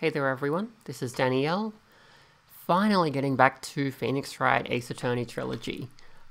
Hey there everyone, this is Danielle. Finally getting back to Phoenix Wright Ace Attorney Trilogy.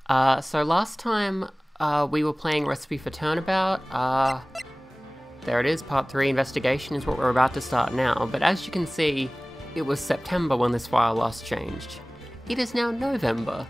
Uh, so last time uh, we were playing Recipe for Turnabout. Uh, there it is, part 3 investigation is what we're about to start now. But as you can see, it was September when this file last changed. It is now November.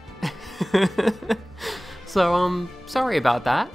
so, um, sorry about that.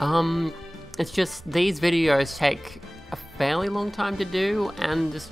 Um, it's just these videos take a fairly long time to do and this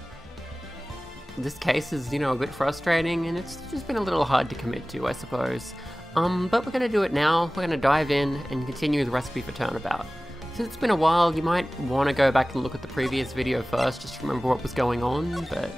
this case is, you know, a bit frustrating and it's just been a little hard to commit to, I suppose. Um, but we're going to do it now. We're going to dive in and continue the recipe for turnabout. Since it's been a while, you might want to go back and look at the previous video first, just to remember what was going on, but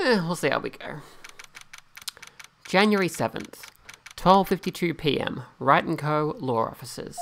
eh, we'll see how we go. January 7th, 12.52 p.m., Wright & Co. Law Offices.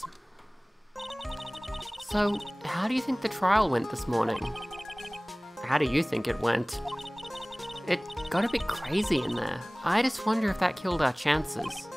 So, how do you think the trial went this morning? How do you think it went? It got a bit crazy in there. I just wonder if that killed our chances.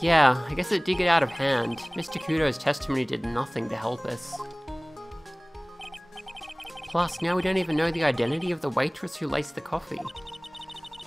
Yeah, I guess it did get out of hand. Mr. Kudo's testimony did nothing to help us. Plus, now we don't even know the identity of the waitress who laced the coffee.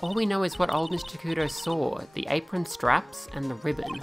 All we know is what old Mr. Kudo saw, the apron straps and the ribbon.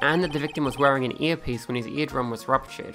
And that the victim was wearing an earpiece when his eardrum was ruptured.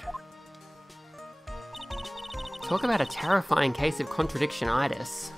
Talk about a terrifying case of contradictionitis.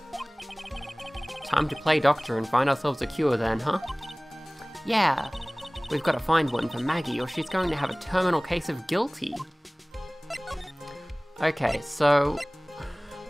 Time to play doctor and find ourselves a cure then, huh? Yeah, we've got to find one for Maggie or she's going to have a terminal case of guilty. Okay, so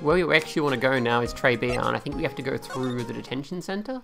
where we actually want to go now is Trés Bien. I think we have to go through the detention center.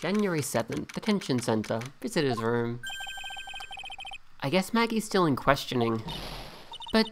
January 7th, detention center, visitor's room. I guess Maggie's still in questioning. But,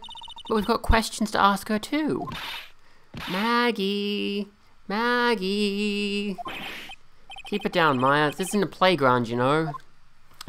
but we've got questions to ask her too. Maggie! Maggie! Keep it down, Maya. This isn't a playground, you know.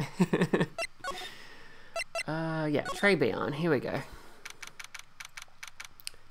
uh, yeah, Trés Bien. Here we go.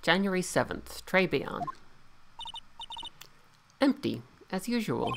January 7th, Trés Bien. Empty, as usual.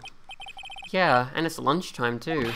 Yeah, and it's lunchtime too.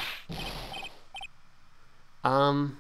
Um,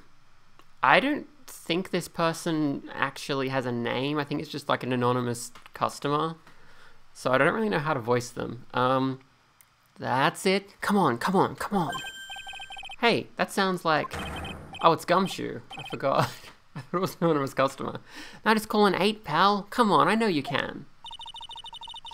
I don't think this person actually has a name. I think it's just like an anonymous customer. So I don't really know how to voice them. Um, that's it. Come on, come on, come on. Hey, that sounds like... Oh, it's Gumshoe. I forgot. I thought it was an anonymous customer. Now just call an 8, pal. Come on, I know you can.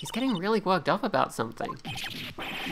He's getting really worked up about something.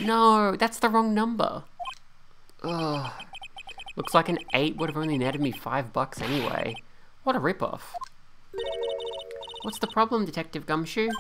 No, that's the wrong number. Ugh. Looks like an 8 would have only netted me 5 bucks anyway. What a ripoff. What's the problem, Detective Gumshoe?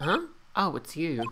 Huh? Oh, it's you.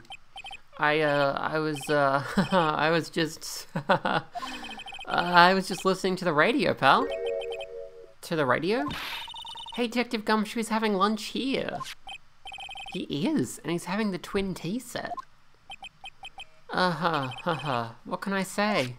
I, uh, I was, uh, I was just, uh, I was just listening to the radio, pal. To the radio? Hey, Detective Gumshoe's having lunch here. He is, and he's having the twin tea set. Uh-huh, uh-huh, what can I say?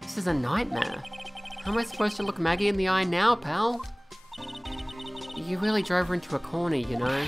This is a nightmare. How am I supposed to look Maggie in the eye now, pal? You really drove her into a corner, you know.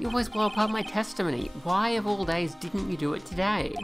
You always blow apart my testimony. Why of all days didn't you do it today?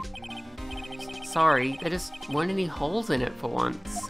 Sorry, there just weren't any holes in it for once.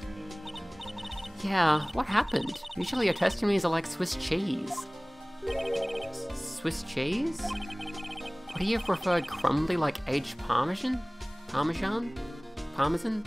Yeah, what happened? Usually your testimonies are like Swiss cheese. S Swiss cheese? What do you have preferred crumbly like aged parmesan? Parmesan? Parmesan?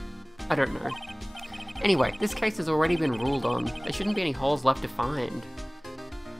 I don't know. Anyway, this case has already been ruled on. There shouldn't be any holes left to find.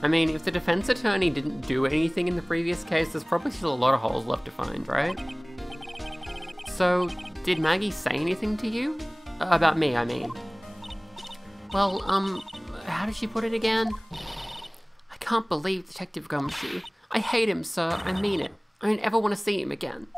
I mean, if the defense attorney didn't do anything in the previous case, there's probably still a lot of holes left to find, right? So, did Maggie say anything to you? Uh, about me, I mean. Well, um, how did she put it again? I can't believe Detective Gumshoe. I hate him, sir. I mean it. I don't ever want to see him again.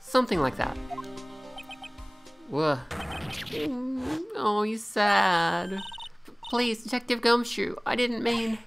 Something like that. Whoa. Oh, you sad. Please, Detective Gumshoe, I didn't mean...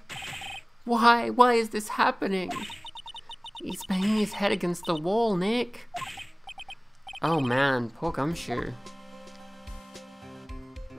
Why? Why is this happening? He's banging his head against the wall, Nick. Oh man, poor Gumshoe.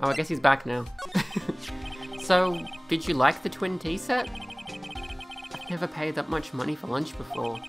Oh, I guess he's back now. so, did you like the twin tea set? I've never paid that much money for lunch before.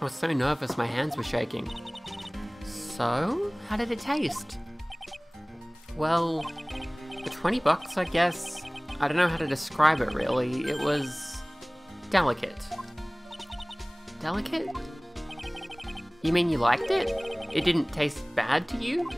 I was so nervous my hands were shaking. So, how did it taste? Well, For 20 bucks, I guess. I don't know how to describe it really. It was delicate. Delicate? You mean you liked it? It didn't taste bad to you?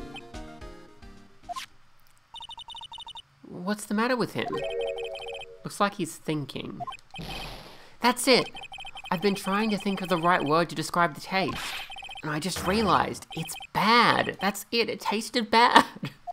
What's the matter with him? Looks like he's thinking. That's it! I've been trying to think of the right word to describe the taste. And I just realized, it's bad. That's it, it tasted bad.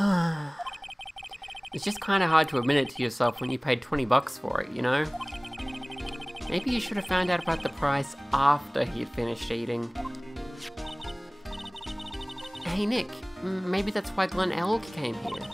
it's just kind of hard to admit it to yourself when you paid 20 bucks for it, you know? Maybe you should have found out about the price after he had finished eating. Hey Nick, maybe that's why Glen Elg came here.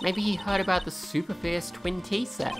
Maybe he heard about the super fierce twin tea set.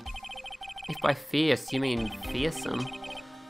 If by fierce you mean fearsome.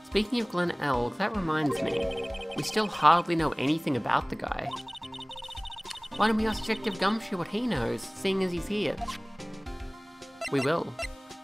Speaking of Glen Elg, that reminds me, we still hardly know anything about the guy. Why don't we ask Detective Gumshoe what he knows, seeing as he's here? We will.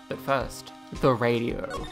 But first, the radio.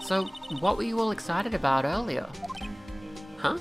So, what were you all excited about earlier? Huh?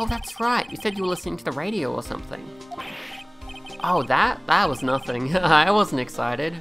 Oh, that's right, you said you were listening to the radio or something. Oh, that? That was nothing. I wasn't excited.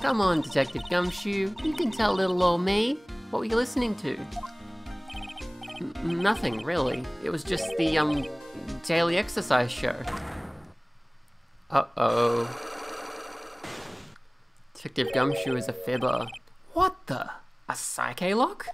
Come on, Detective Gumshoe, you can tell little old me. What were you listening to? Nothing, really. It was just the, um, daily exercise show. Uh-oh. Detective Gumshoe is a fibber. What the? A Psyche lock?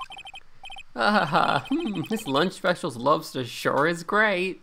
Ah, hmm, this lunch special's lobster sure is great.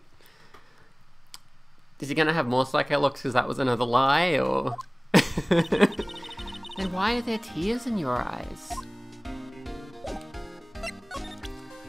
Is he gonna have more Psyche locks because that was another lie, or...? then why are there tears in your eyes?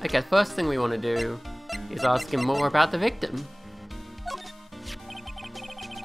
Okay, first thing we want to do is ask him more about the victim.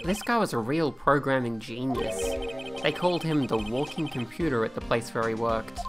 This guy was a real programming genius. They called him the walking computer at the place where he worked.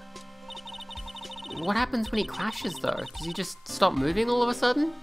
What happens when he crashes though? Does he just stop moving all of a sudden?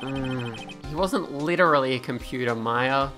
Mm, he wasn't literally a computer, Maya.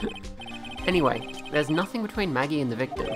anyway, there's nothing between Maggie and the victim.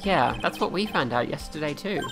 Yeah, that's what we found out yesterday too.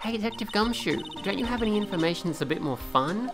Hey, Detective Gumshoe, don't you have any information that's a bit more fun?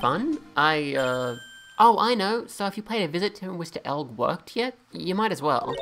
Fun? I, uh... Oh, I know. So if you paid a visit to Mr. Elg worked yet, you might as well.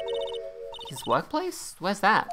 His workplace? Where's that?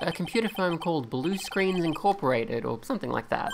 A computer firm called Blue Screens Incorporated, or something like that.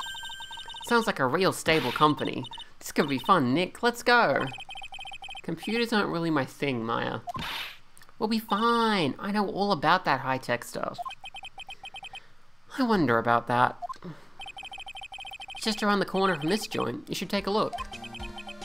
Sounds like a real stable company. This could be fun, Nick. Let's go. Computers aren't really my thing, Maya. We'll be fine. I know all about that high-tech stuff. I wonder about that. It's just around the corner from this joint. You should take a look.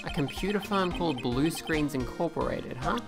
A computer firm called Blue Screens Incorporated, huh?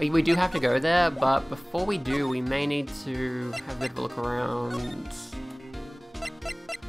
Uh, we do have to go there, but before we do, we may need to have a bit of a look around.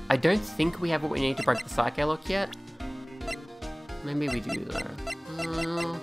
I don't think we have what we need to break the Psyche lock yet. Maybe we do though. Uh...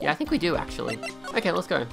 Yeah, I think we do actually. Okay, let's go.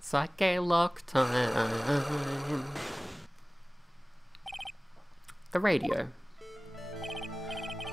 Psyche lock time. The radio.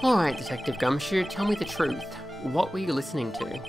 Alright, Detective Gumshoe, tell me the truth. What were you listening to?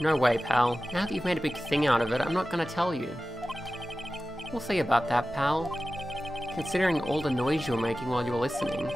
No way, pal. Now that you've made a big thing out of it, I'm not gonna tell you. We'll see about that, pal. Considering all the noise you were making while you were listening,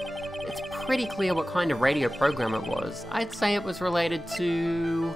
it's pretty clear what kind of radio program it was. I'd say it was related to...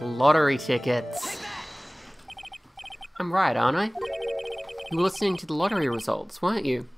Lottery tickets. I'm right, aren't I? You were listening to the lottery results, weren't you?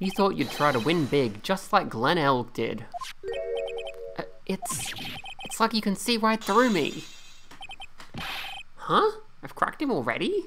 You thought you'd try to win big, just like Glen Elg did. Uh, it's... It's like you can see right through me. Huh? I've cracked him already?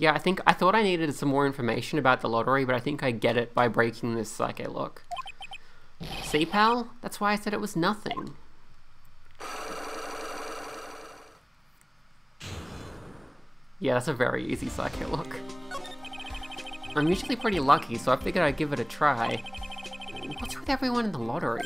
Yeah, I think I thought I needed some more information about the lottery, but I think I get it by breaking this Psyche lock. See, pal? That's why I said it was nothing. Yeah, that's a very easy Psyche lock. I'm usually pretty lucky, so I figured I'd give it a try. What's with everyone in the lottery?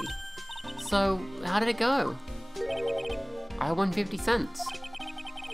So, how did it go? I won 50 cents.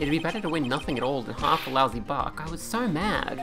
It'd be better to win nothing at all than half a lousy buck. I was so mad.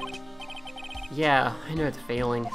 Yeah, I know the feeling.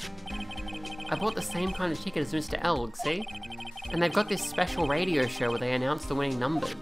I bought the same kind of ticket as Mr. Elg, see? And they've got this special radio show where they announce the winning numbers.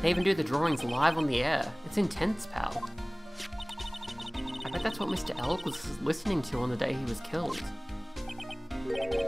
They even do the drawings live on the air. It's intense, pal. I bet that's what Mr. Elg was listening to on the day he was killed.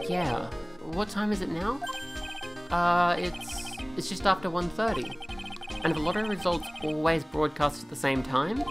Yeah. What time is it now? Uh, it's it's just after 1.30. And the lottery results always broadcast at the same time?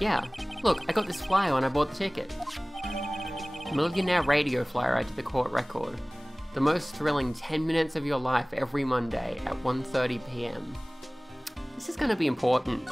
Yeah. Look, I got this flyer when I bought the ticket. Millionaire radio flyer out to the court record. The most thrilling 10 minutes of your life every Monday at 1.30pm. This is gonna be important.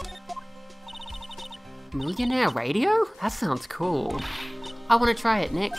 Millionaire radio? That sounds cool. I wanna try it, Nick.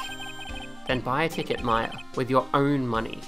Then buy a ticket, Maya, with your own money.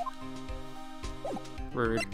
Rude.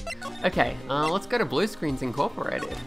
Okay, uh, let's go to Blue Screens Incorporated.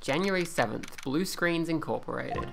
January 7th, Blue Screens Incorporated.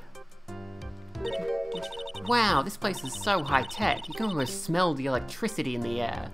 Wow, this place is so high-tech, you can almost smell the electricity in the air.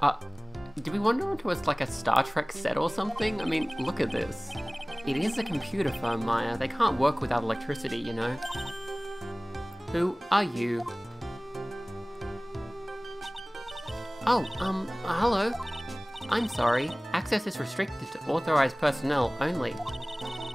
Uh, did we wander onto a, like a Star Trek set or something? I mean, look at this. It is a computer firm, Maya. They can't work without electricity, you know? Who are you? Oh, um, hello. I'm sorry. Access is restricted to authorized personnel only.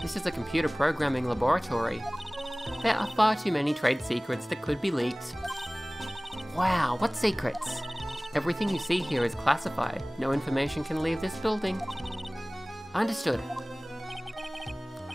This is a computer programming laboratory. There are far too many trade secrets that could be leaked. Wow, what secrets? Everything you see here is classified. No information can leave this building. Understood.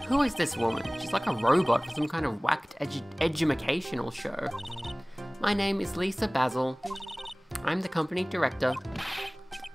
Who is this woman? She's like a robot for some kind of whacked edu educational show. My name is Lisa Basil. I'm the company director.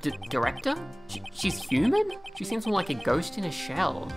D director? She she's human? She seems more like a ghost in a shell.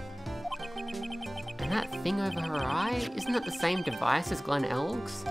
And that thing over her eye, isn't that the same device as Glen Elg's?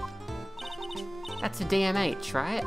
That's a DMH, right?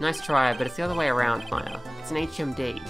Nice try, but it's the other way around, Maya. It's an HMD.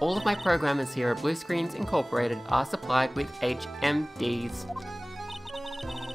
All of my programmers here at Blue Screens Incorporated are supplied with HMDs.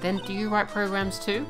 Then do you write programs too?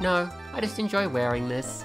No, I just enjoy wearing this.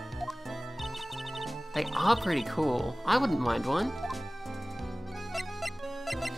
They are pretty cool. I wouldn't mind one.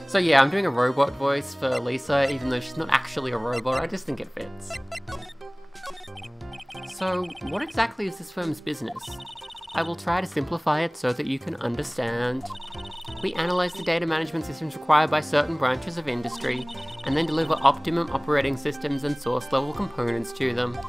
So yeah, I'm doing a robot voice for Lisa, even though she's not actually a robot, I just think it fits. So, what exactly is this firm's business? I will try to simplify it so that you can understand. We analyze the data management systems required by certain branches of industry, and then deliver optimum operating systems and source level components to them.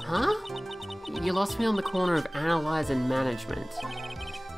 Huh? You lost me on the corner of analyze and management.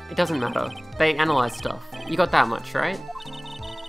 It doesn't matter. They analyze stuff. You got that much, right?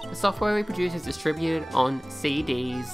The software we produce is distributed on CDs.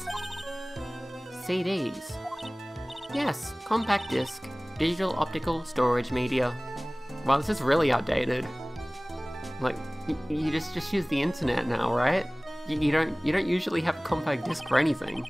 CDs? Yes, compact disc, digital optical storage media. Wow, this is really outdated. Like, you just just use the internet now, right? You, you don't you don't usually have a compact disc for anything.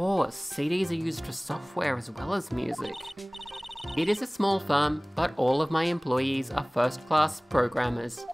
Course, CDs are used for software as well as music. It is a small firm, but all of my employees are first-class programmers.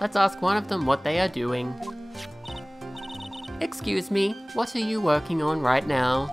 Let's ask one of them what they are doing. Excuse me, what are you working on right now?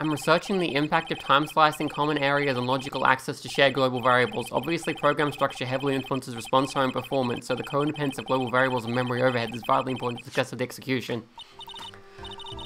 I'm researching the impact of time slicing common areas and logical access to shared global variables. Obviously, program structure heavily influences response time and performance, so the codependence of global variables and memory overheads is vitally important to the success of the execution.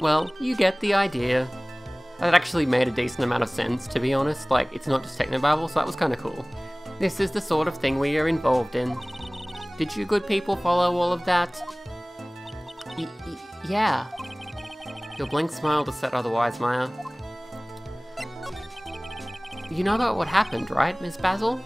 Well, you get the idea. That actually made a decent amount of sense, to be honest. Like, it's not just technobabble, so that was kind of cool. This is the sort of thing we are involved in. Did you good people follow all of that? Y yeah. Your blank smile to set otherwise, Maya. You know about what happened, right, Miss Basil?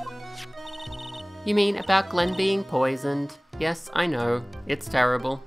You mean about Glen being poisoned? Yes, I know. It's terrible.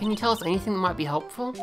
Can you tell us anything that might be helpful?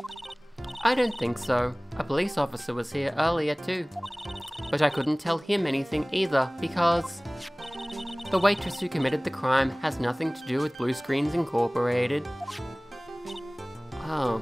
I don't think so. A police officer was here earlier too. But I couldn't tell him anything either, because... The waitress who committed the crime has nothing to do with Blue Screens Incorporated. Oh.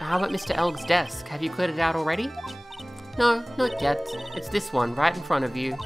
How about Mr. Elg's desk? Have you cleared it out already? No, not yet. It's this one, right in front of you.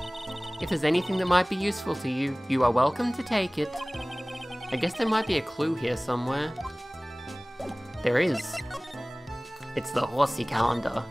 If there's anything that might be useful to you, you are welcome to take it. I guess there might be a clue here somewhere. There is. It's the horsey calendar.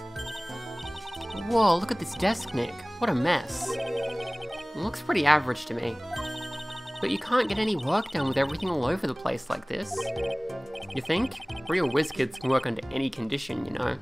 Whoa, look at this desk, Nick. What a mess. It looks pretty average to me. But you can't get any work done with everything all over the place like this. You think? Real whiz kids can work under any condition, you know.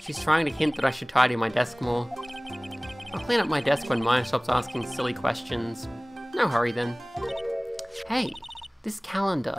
She's trying to hint that I should tidy my desk more. I'll clean up my desk when Maya stops asking silly questions. No hurry then. Hey, this calendar.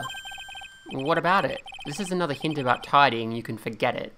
What about it? This is another hint about tidying, you can forget it.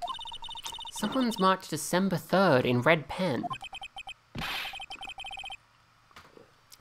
Someone's marked December 3rd in red pen.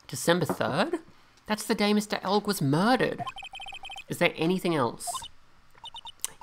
December 3rd? That's the day Mr. Elg was murdered. Is there anything else?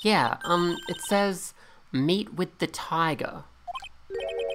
Yeah, um, it says meet with the tiger.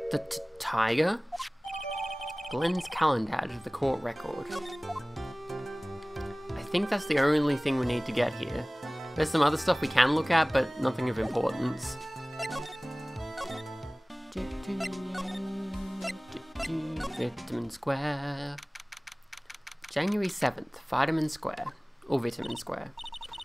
The tiger? Glen's calendar added the court record. I think that's the only thing we need to get here. There's some other stuff we can look at, but nothing of importance. Vitamin Square. January 7th, Vitamin Square. Or Vitamin Square.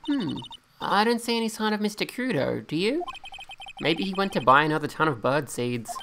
Hmm, I don't see any sign of Mr. Kudo, do you? Maybe he went to buy another ton of bird seeds.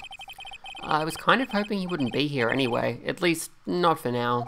I was kind of hoping he wouldn't be here anyway, at least not for now.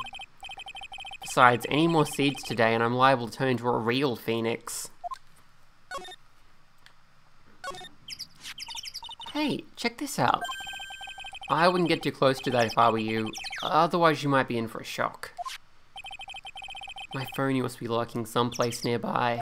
Besides, any more seeds today and I'm liable to turn into a real phoenix. Hey, check this out. I wouldn't get too close to that if I were you, otherwise you might be in for a shock. My phone must be lurking someplace nearby.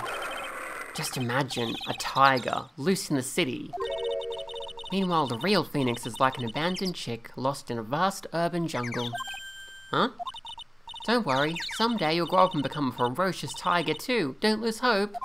Just imagine a tiger loose in the city. Meanwhile, the real Phoenix is like an abandoned chick lost in a vast urban jungle. Huh? Don't worry, someday you'll grow up and become a ferocious tiger too. Don't lose hope.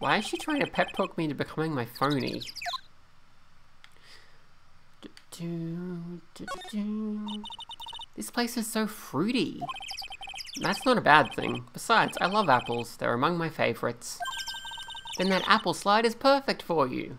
Why is she trying to pep talk me into becoming my phony? This place is so fruity. That's not a bad thing. Besides, I love apples. They're among my favorites. Then that apple slide is perfect for you.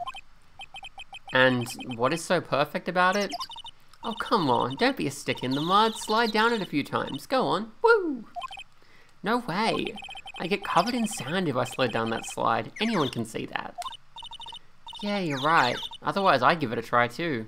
And what is so perfect about it? Oh, come on, don't be a stick in the mud. Slide down it a few times. Go on. Woo! No way. I get covered in sand if I slide down that slide. Anyone can see that. Yeah, you're right. Otherwise, I'd give it a try too.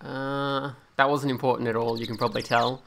Uh, that wasn't important at all, you can probably tell.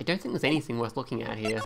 I don't think there's anything worth looking at here.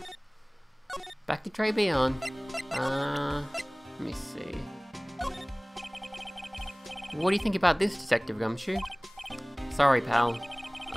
Back to Trés Bien. Uh, let me see. What do you think about this, Detective Gumshoe? Sorry, pal.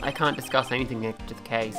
I can't discuss anything connected to the case.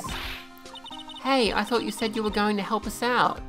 Hey, I thought you said you were going to help us out.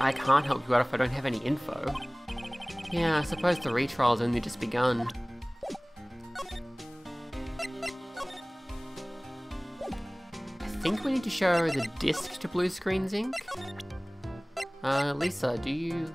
I can't help you out if I don't have any info. Yeah, I suppose the retrial's only just begun. I think we need to show the disc to Blue Screens Inc. Uh, Lisa, do you...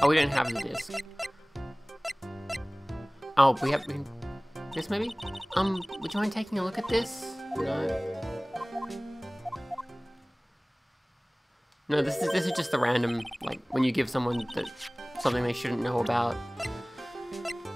Oh, we don't have the disc. Oh, we have... We... This maybe? Um, would you mind taking a look at this? No. No, this is this is just the random, like, when you give someone that something they shouldn't know about.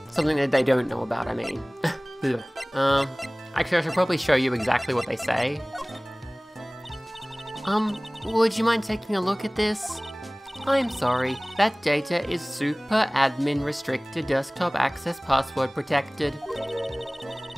Something that they don't know about, I mean. um, actually, I should probably show you exactly what they say. Um, would you mind taking a look at this? I'm sorry, that data is super admin restricted desktop access password protected.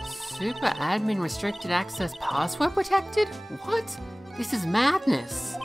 Super admin restricted access password protected? What? This is madness.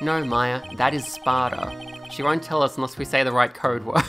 No, Maya, that is Sparta. She won't tell us unless we say the right code word.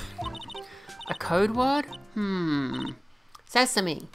A code word? Hmm. Sesame.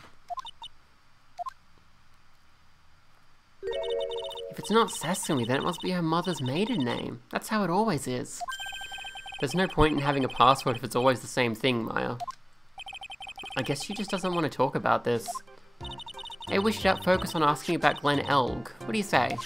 If it's not Sesame, then it must be her mother's maiden name. That's how it always is. There's no point in having a password if it's always the same thing, Maya. I guess she just doesn't want to talk about this. Maybe we should focus on asking about Glen Elg. What do you say?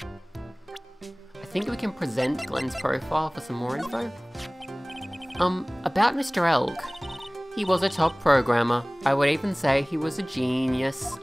I think we can present Glen's profile for some more info. Um, about Mr. Elg. He was a top programmer. I would even say he was a genius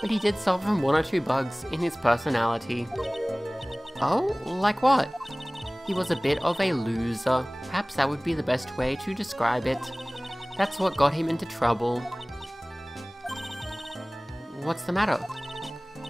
but he did suffer from one or two bugs in his personality. Oh, like what? He was a bit of a loser. Perhaps that would be the best way to describe it. That's what got him into trouble. What's the matter?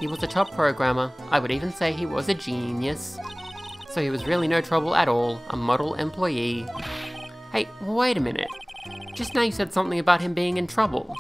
He was a top programmer. I would even say he was a genius. So he was really no trouble at all, a model employee. Hey, wait a minute. Just now you said something about him being in trouble.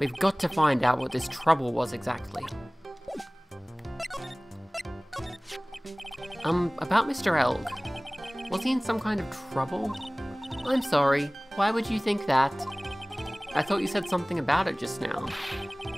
We've got to find out what this trouble was exactly. Um, about Mr. Elg. Was he in some kind of trouble? I'm sorry. Why would you think that? I thought you said something about it just now.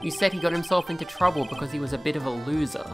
You said he got himself into trouble because he was a bit of a loser.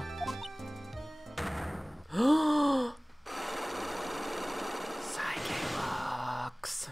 Psyche locks.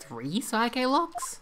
Three Psyche locks?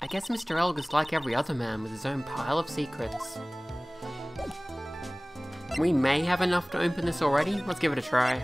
I guess Mr. Elg is like every other man with his own pile of secrets. We may have enough to open this already. Let's give it a try.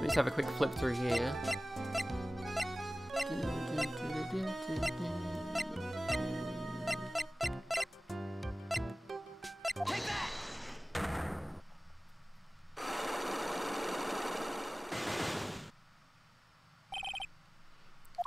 Let's have a quick flip through here.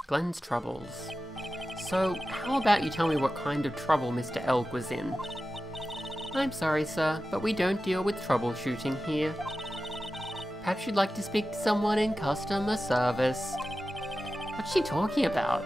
Glenn's troubles. So, how about you tell me what kind of trouble Mr. Elg was in? I'm sorry, sir, but we don't deal with troubleshooting here. Perhaps you'd like to speak to someone in customer service. What's she talking about?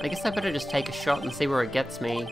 I guess I better just take a shot and see where it gets me.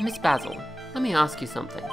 Miss Basil, let me ask you something.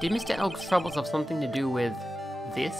Did Mr. Elg's troubles have something to do with this?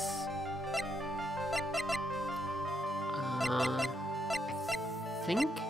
Uh, think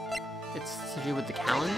it's to do with the calendar?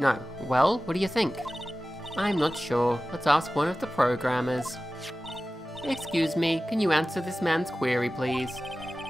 No. Well, what do you think? I'm not sure. Let's ask one of the programmers. Excuse me, can you answer this man's query, please?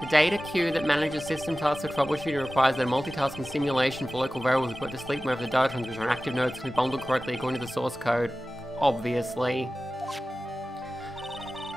The data queue that manages system tasks for troubleshooting requires that a multitasking simulation for local variables is put to sleep whenever the data transmitters are active nodes can be bundled correctly according to the source code. Obviously.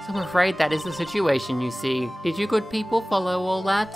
So I'm afraid that is the situation, you see. Did you good people follow all that?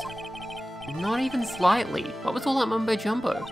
Not even slightly. What was all that mumbo jumbo?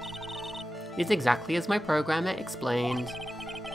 It's exactly as my programmer explained.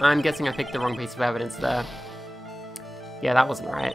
I'm guessing I picked the wrong piece of evidence there. Yeah, that wasn't right.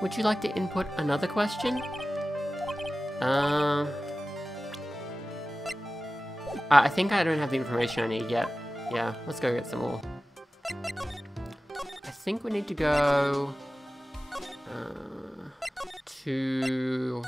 Would you like to input another question? Um... I think I don't have the information I need yet. Yeah, let's go get some more. I think we need to go... Uh, to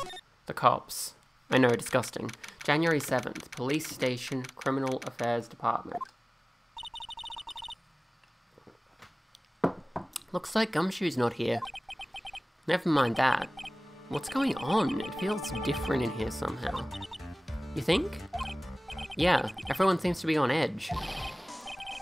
the cops. I know, disgusting. January 7th, Police Station, Criminal Affairs Department. Looks like Gumshoe's not here. Never mind that. What's going on? It feels different in here somehow. You think? Yeah, everyone seems to be on edge.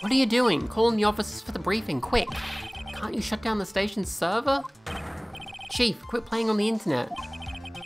What are you doing? Call in the officers for the briefing, quick! Can't you shut down the station's server? Chief, quit playing on the internet.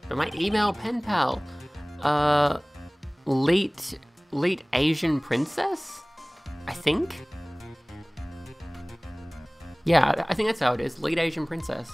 But my email pen pal. Uh, Leet, Leet Asian Princess? I think? Yeah, I think that's how it is. Lead Asian Princess.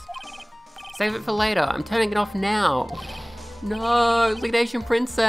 Save it for later. I'm turning it off now. No, Lead Asian Princess!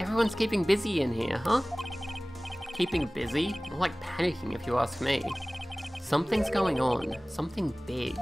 Everyone's keeping busy in here, huh? Keeping busy? More like panicking if you ask me. Something's going on. Something big.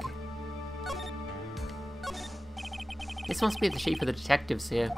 This must be the chief of the detectives here.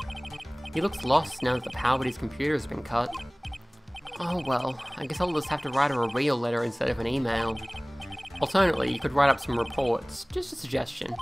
He looks lost now that the power to his computer has been cut. Oh well, I guess I'll just have to write her a real letter instead of an email. Alternatively, you could write up some reports. Just a suggestion.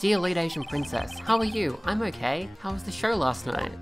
Dear lead Asian princess, how are you? I'm okay. How was the show last night?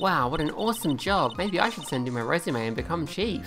Wow, what an awesome job. Maybe I should send you my resume and become chief.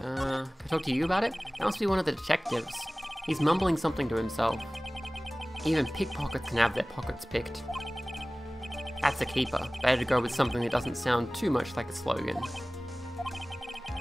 Uh, can I talk to you about it? That must be one of the detectives. He's mumbling something to himself. Even pickpockets can have their pockets picked. That's a keeper. Better to go with something that doesn't sound too much like a slogan.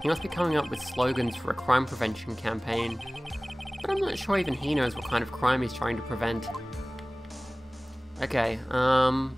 He must be coming up with slogans for a crime prevention campaign, but I'm not sure even he knows what kind of crime he's trying to prevent. Okay, um...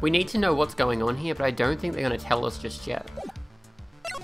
We need to know what's going on here, but I don't think they're going to tell us just yet.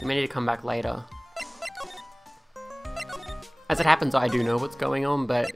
We may need to come back later. As it happens, I do know what's going on, but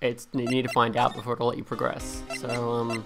it's you need to find out before it'll let you progress. So, um...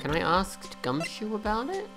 Can I ask Gumshoe about it?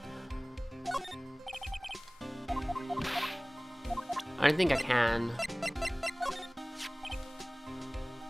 I don't think I can.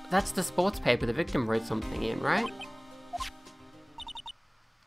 That's the sports paper the victim wrote something in, right?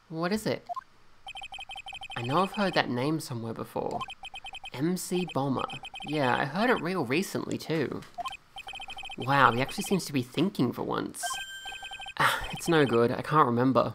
What is it? I know I've heard that name somewhere before. MC Bomber. Yeah, I heard it real recently too. Wow, he actually seems to be thinking for once. Ah, it's no good, I can't remember.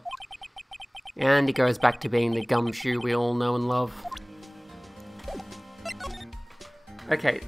And he goes back to being the gumshoe we all know and love. Okay,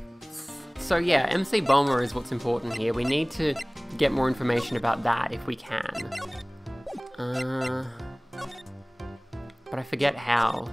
so yeah, MC Bomber is what's important here. We need to get more information about that if we can. Uh, but I forget how.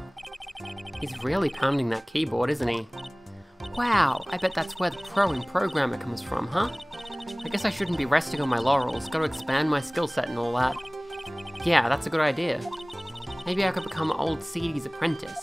He's really pounding that keyboard, isn't he? Wow, I bet that's where the pro in programmer comes from, huh? I guess I shouldn't be resting on my laurels, gotta expand my skill set and all that. Yeah, that's a good idea. Maybe I could become old CD's apprentice.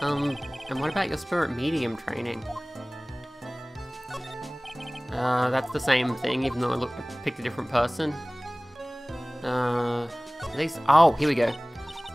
Um, and what about your spirit medium training? Uh, that's the same thing, even though I, look, I picked a different person. Uh, at least- oh, here we go.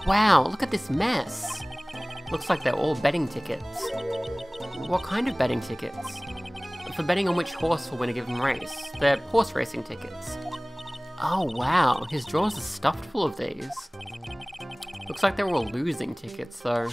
Wow, look at this mess. Looks like they're all betting tickets. What kind of betting tickets? For betting on which horse will win a given race. They're horse racing tickets. Oh wow, his drawers are stuffed full of these. Looks like they're all losing tickets though.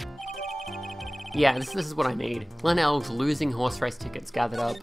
Yeah, this, this is what I need. Glen Elg's losing horse race tickets gathered up.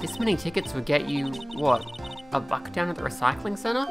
This many tickets would get you, what, a buck down at the recycling center?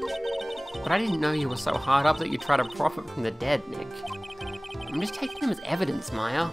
But I didn't know you were so hard up that you try to profit from the dead, Nick. I'm just taking them as evidence, Maya.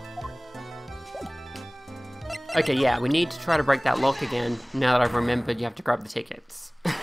Okay, yeah, we need to try to break that lock again, now that I've remembered you have to grab the tickets. Just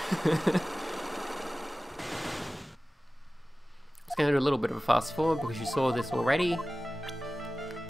gonna do a little bit of a fast forward because you saw this already.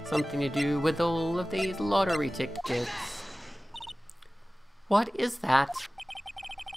Something to do with all of these lottery tickets. What is that?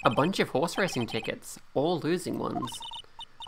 A bunch of horse racing tickets, all losing ones.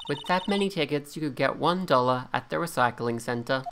With that many tickets, you could get one dollar at the recycling center.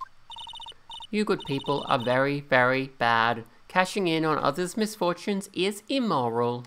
You good people are very, very bad. Cashing in on others' misfortunes is immoral.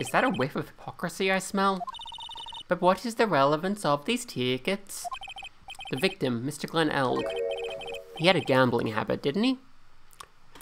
Is that a whiff of hypocrisy I smell? But what is the relevance of these tickets? The victim, Mr. Glen Elg. He had a gambling habit, didn't he?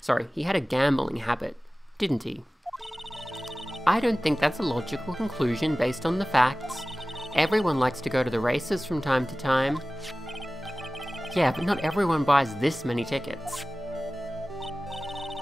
Sorry, he had a gambling habit, didn't he? I don't think that's a logical conclusion based on the facts. Everyone likes to go to the races from time to time. Yeah, but not everyone buys this many tickets.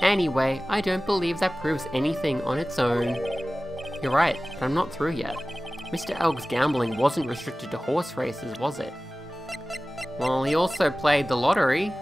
Anyway, I don't believe that proves anything on its own. You're right, but I'm not through yet. Mr. Elg's gambling wasn't restricted to horse races, was it? Well, he also played the lottery.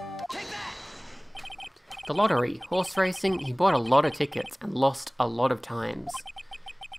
The lottery, horse racing, he bought a lot of tickets and lost a lot of times.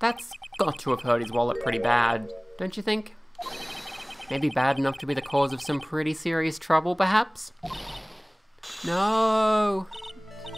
That's got to have hurt his wallet pretty bad, don't you think? Maybe bad enough to be the cause of some pretty serious trouble, perhaps? No!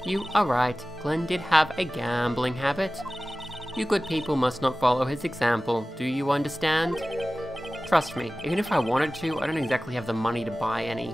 You are right, Glen did have a gambling habit. You good people must not follow his example, do you understand? Trust me, even if I wanted to, I don't exactly have the money to buy any.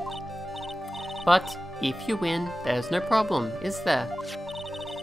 But if you win, there's no problem, is there?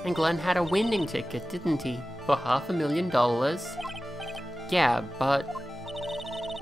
And Glen had a winning ticket, didn't he? For half a million dollars? Yeah, but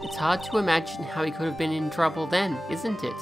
it's hard to imagine how he could have been in trouble then, isn't it?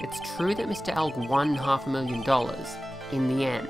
It's true that Mr. Elg won half a million dollars, in the end.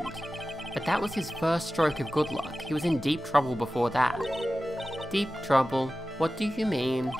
But that was his first stroke of good luck. He was in deep trouble before that. Deep trouble? What do you mean?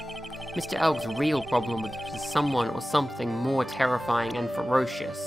Mr. Elg's real problem was someone or something more terrifying and ferocious.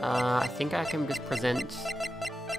Uh, I think I can just present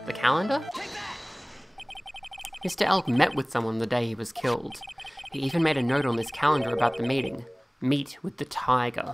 the calendar? Mr. Elg met with someone the day he was killed. He even made a note on this calendar about the meeting. Meet with the tiger.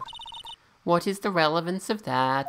What is the relevance of that?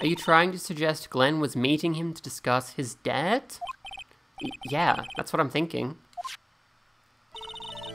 Are you trying to suggest Glen was meeting him to discuss his debt? Y yeah, that's what I'm thinking.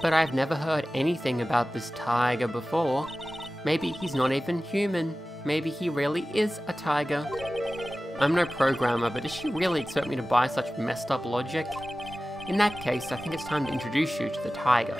But I've never heard anything about this tiger before. Maybe he's not even human. Maybe he really is a tiger. I'm no programmer, but does she really expect me to buy such messed up logic? In that case, I think it's time to introduce you to the tiger.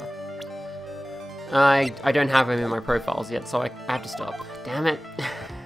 I, I don't have him in my profiles yet, so I, I have to stop. Damn it.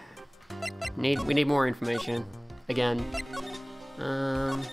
need We need more information. Again. Um,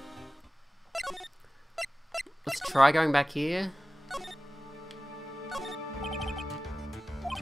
let's try going back here.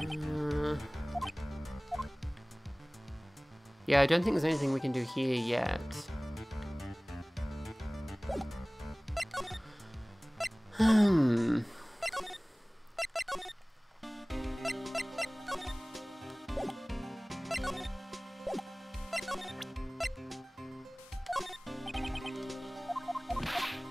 Uh, Yeah, I don't think there's anything we can do here yet. Hmm.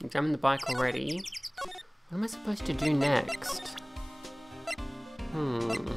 Examine the bike already. What am I supposed to do next? Hmm.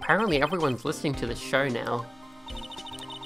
Apparently everyone's listening to the show now.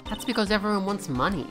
That's because everyone wants money.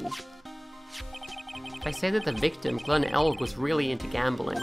They say that the victim, Glen Elg, was really into gambling.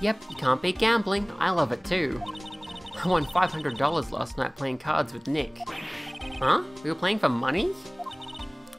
Yep, you can't beat gambling. I love it too. I won $500 last night playing cards with Nick. Huh? We were playing for money?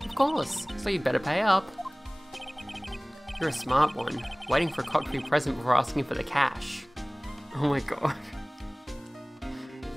Of course, so you better pay up. You're a smart one, waiting for a cock to be present before asking for the cash. Oh my god.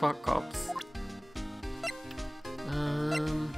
Fuck cops. Um...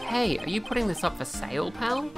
Hey, are you putting this up for sale, pal?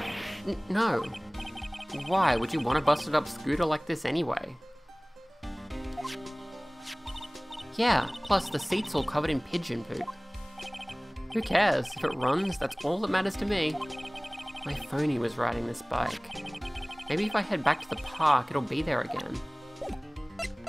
N no. Why? Would you want a busted up scooter like this anyway? Yeah, plus the seat's all covered in pigeon poop. Who cares? If it runs, that's all that matters to me. My phony was riding this bike. Maybe if I head back to the park, it'll be there again.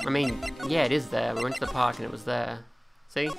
I mean, yeah, it is there. We went to the park and it was there. See?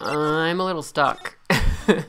I'm a little stuck.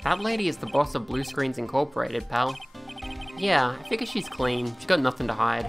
Hmm. that lady is the boss of Blue Screens Incorporated, pal. Yeah, I figure she's clean. She's got nothing to hide.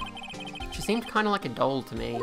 She seemed kind of like a doll to me.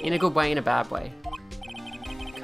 In a good way, in a bad way.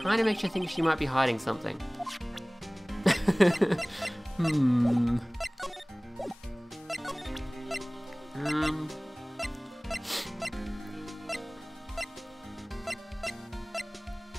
Kind of makes you think she might be hiding something. hmm. Um...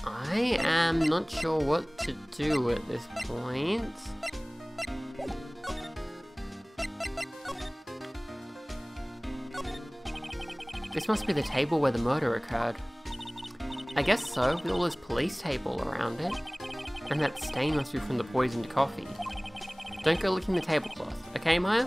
I am not sure what to do at this point. This must be the table where the murder occurred. I guess so, with all this police all around it. And that stain must be from the poisoned coffee. Don't go licking the tablecloth, okay Maya?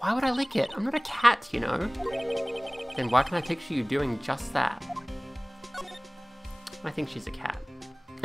Why would I lick it? I'm not a cat, you know? Then why can I picture you doing just that? I think she's a cat.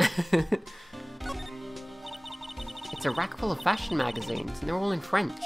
it's a rack full of fashion magazines, and they're all in French.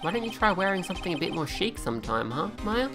Why don't you try wearing something a bit more chic sometime, huh, Maya?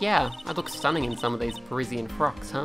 Yeah, I'd look stunning in some of these Parisian frocks, huh?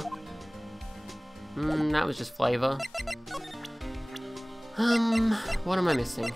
Hmm, that was just flavour. Um, what am I missing?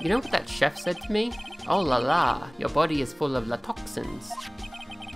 You know what that chef said to me? Oh la la, your body is full of la toxins.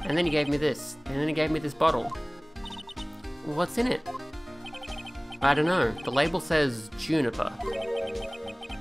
And then he gave me this, and then he gave me this bottle. What's in it? I don't know, the label says juniper.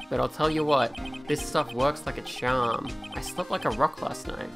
But I'll tell you what, this stuff works like a charm. I slept like a rock last night.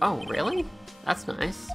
Oh, really? That's nice.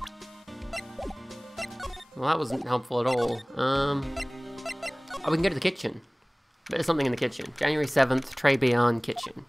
Well, that wasn't helpful at all. Um, oh, we can go to the kitchen. But there's something in the kitchen. January 7th, Trés Bien Kitchen.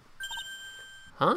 Huh?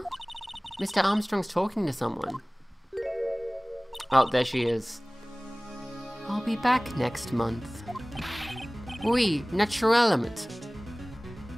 Mr. Armstrong's talking to someone. Oh, there she is. I'll be back next month. Oui, naturellement.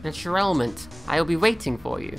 Naturellement, I'll be waiting for you.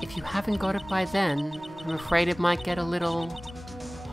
If you haven't got it by then, I'm afraid it might get a little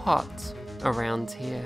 hot around here.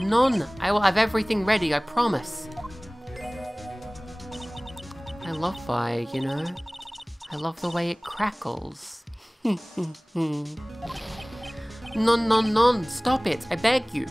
None! I will have everything ready, I promise. I love fire, you know? I love the way it crackles. non, non, non! Stop it! I beg you!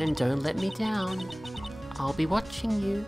Then don't let me down. I'll be watching you.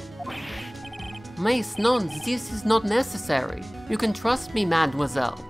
Mace, none, this is not necessary. You can trust me, mademoiselle.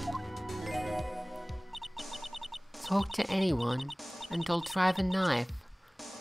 Talk to anyone, and I'll drive a knife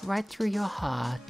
right through your heart.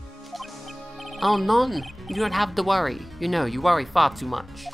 Oh, none. You don't have to worry. You know, you worry far too much.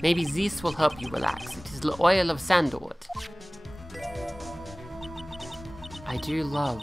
Maybe this will help you relax. It is the oil of sandalwood. I do love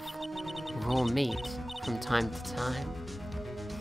raw meat from time to time.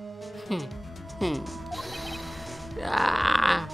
ah.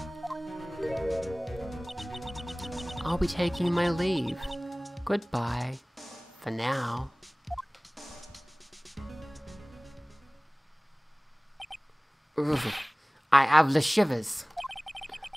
I'll be taking my leave. Goodbye. For now. I have the shivers.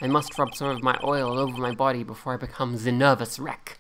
I must rub some of my oil over my body before I become the nervous wreck.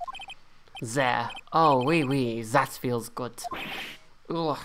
There. Oh, wee wee, that feels good. Ugh.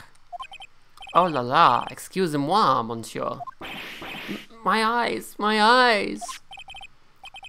Oh la la, excusez-moi, monsieur. M my eyes, my eyes.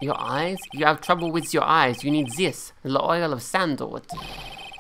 Your eyes? You have trouble with your eyes. You need this, the oil of sandalwood.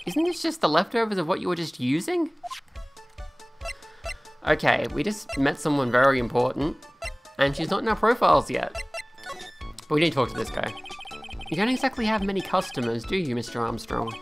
Isn't this just the leftovers of what you were just using? Okay, we just met someone very important, and she's not in our profiles yet. But we need to talk to this guy. You don't exactly have many customers, do you, Mr. Armstrong?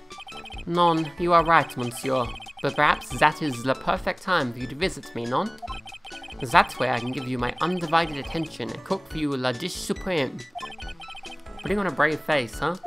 None, you are right, monsieur. But perhaps that is the perfect time for you to visit me, non? That's where I can give you my undivided attention and cook for you la dish supreme. Putting on a brave face, huh?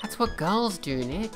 That's what girls do, Nick.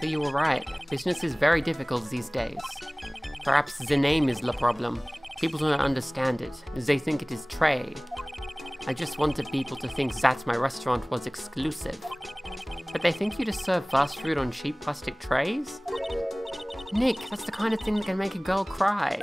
But you were right, business is very difficult these days. Perhaps the name is the problem. People don't understand it. They think it is trade. I just wanted people to think that my restaurant was exclusive. But they think you just serve fast food on cheap plastic trays? Nick, that's the kind of thing that can make a girl cry.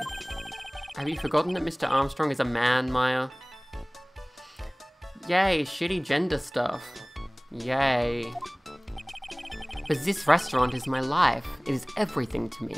Have you forgotten that Mr. Armstrong is a man, Maya? Yay, shitty gender stuff. Yay. But this restaurant is my life. It is everything to me.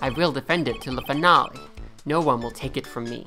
I will defend it till the finale. No one will take it from me.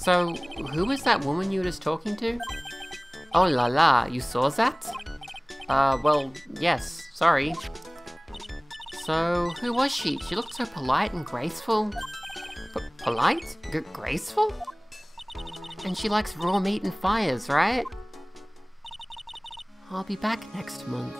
So, who was that woman you were just talking to? Oh la la, you saw that? Uh, well, yes, sorry. So, who was she? She looked so polite and graceful. P polite? G graceful? And she likes raw meat and fires, right? I'll be back next month.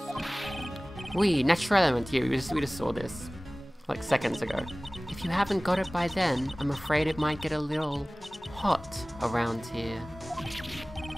We, natural element here, we just, we just saw this like seconds ago. If you haven't got it by then, I'm afraid it might get a little hot around here.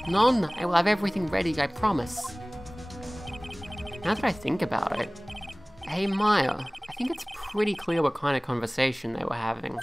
None, I will have everything ready, I promise. Now that I think about it, hey Maya, I think it's pretty clear what kind of conversation they were having.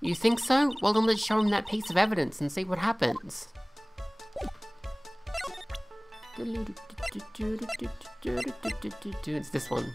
You think so? Well then let's show him that piece of evidence and see what happens. It's this one.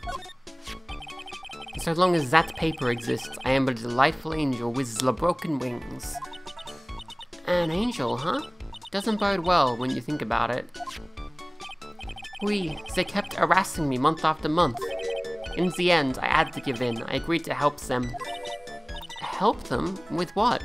So long as that paper exists, I am but a delightful angel with the broken wings. An angel, huh? Doesn't bode well when you think about it. We, they kept harassing me month after month. In the end, I had to give in. I agreed to help them. Help them? With what?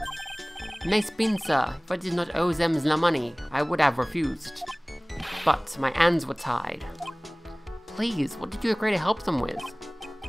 Nice sir. If I did not owe them the money, I would have refused. But my hands were tied. Please, what did you agree to help them with?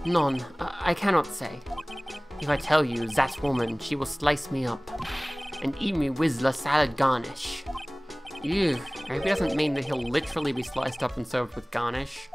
None. I, I cannot say. If I tell you, that woman, she will slice me up and eat me with the salad garnish. Ew, I hope he doesn't mean that he'll literally be sliced up and served with garnish.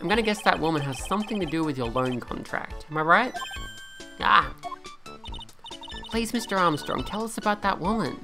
I'm gonna guess that woman has something to do with your loan contract. Am I right? Ah. Please, Mr. Armstrong, tell us about that woman.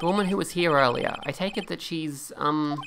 The woman who was here earlier, I take it that she's, um,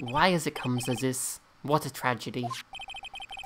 why has it come to this? What a tragedy.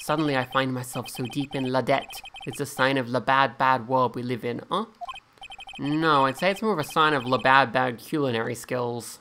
Suddenly I find myself so deep in la dette. It's a sign of the bad, bad world we live in, huh? No, I'd say it's more of a sign of the bad, bad culinary skills.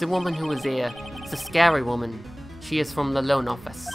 The woman who was here, the scary woman. She is from the loan office.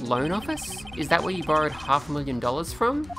Loan office? Is that where you borrowed half a million dollars from?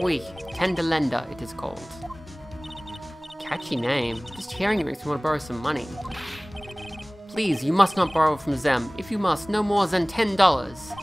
Oui, Tender Lender it is called. Catchy name. Just hearing it makes me want to borrow some money. Please, you must not borrow from them. If you must, no more than $10.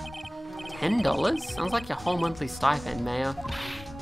$10? Sounds like your whole monthly stipend, Maya.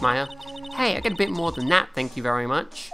Maya. Hey, I get a bit more than that, thank you very much.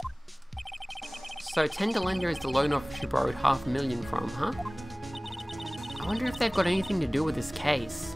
So Tender Lender is the loan officer you borrowed half a million from, huh? I wonder if they've got anything to do with this case.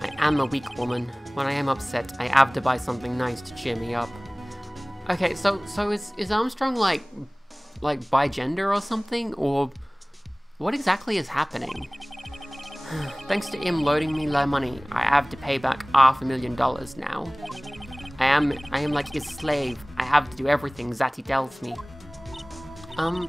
I am a weak woman. When I am upset, I have to buy something nice to cheer me up. Okay, so so is is Armstrong like like bi gender or something, or what exactly is happening? Thanks to him loading me low money, I have to pay back half a million dollars now. I am I am like his slave. I have to do everything he tells me. Um,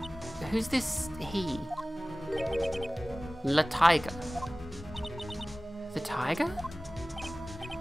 who's this he? La Tiger. The tiger?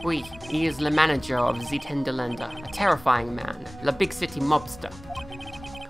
Oui, he is the manager of the Tender Lender, a terrifying man, the big city mobster.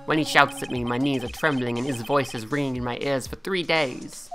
When he shouts at me, my knees are trembling and his voice is ringing in my ears for three days.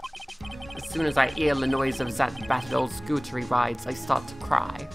As soon as I hear the noise of that battered old scooter he rides, I start to cry.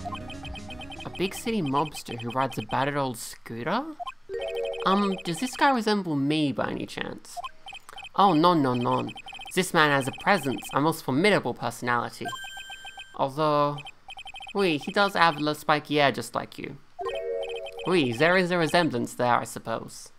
A big city mobster who rides a battered old scooter? Um, does this guy resemble me by any chance? Oh, no, no, no. This man has a presence, a most formidable personality. Although, oui, he does have the spiky hair just like you. Oui, there is a resemblance there, I suppose.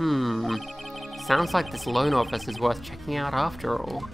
Hmm, sounds like this loan office is worth checking out after all.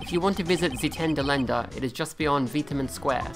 If you want to visit the Tender Lender, it is just beyond Vitamin Square.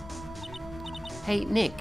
Hey, Nick,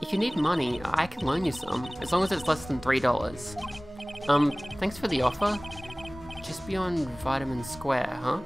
if you need money, I can loan you some, as long as it's less than $3. Um, thanks for the offer. Just beyond Vitamin Square, huh?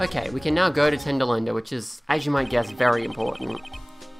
Okay, we can now go to Tender Lender, which is, as you might guess, very important.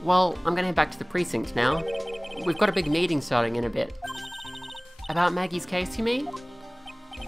Well, I'm gonna head back to the precinct now. We've got a big meeting starting in a bit. About Maggey's case, you mean?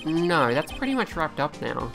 No, that's pretty much wrapped up now.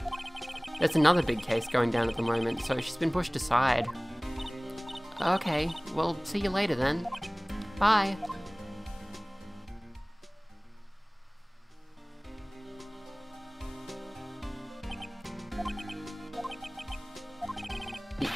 There's another big case going down at the moment, so she's been pushed aside. Okay, well, see you later then. Bye.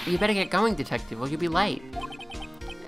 you better get going, detective, or you'll be late.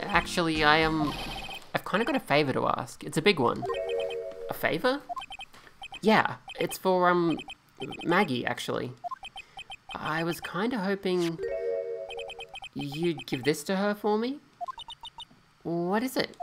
Actually, I am... Um, I've kind of got a favor to ask. It's a big one. A favor? Yeah, it's for, um, Maggey, actually. I was kind of hoping you'd give this to her for me? What is it?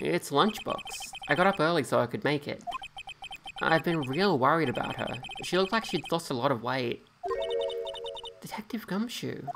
It's Lunchbox. I got up early so I could make it. I've been real worried about her. She looked like she'd lost a lot of weight. Detective Gumshoe.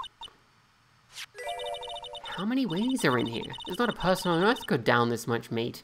How many weenies are in here? There's not a person on earth could down this much meat.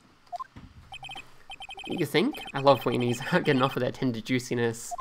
You think? I love weenies. I can't get enough of their tender juiciness.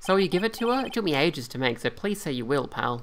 So you give it to her? It took me ages to make, so please say you will, pal.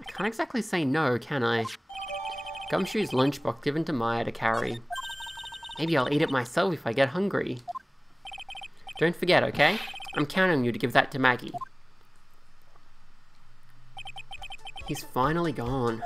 I can't exactly say no, can I? Gumshoe's lunchbox given to Maya to carry. Maybe I'll eat it myself if I get hungry. Don't forget, okay? I'm counting on you to give that to Maggey. He's finally gone.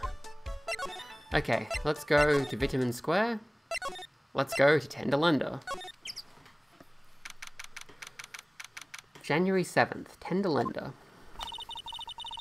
Okay, let's go to Vitamin Square. Let's go to Tender Lender. January 7th, Tender Lender.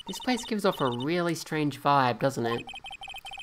This place gives off a really strange vibe, doesn't it?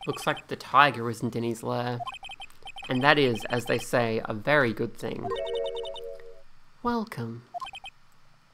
Looks like the tiger isn't in his lair. And that is, as they say, a very good thing. Welcome.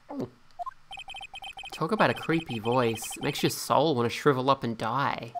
Oh. Talk about a creepy voice. It makes your soul want to shrivel up and die.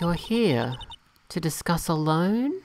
You're here to discuss a loan?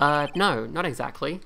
Uh, no, not exactly.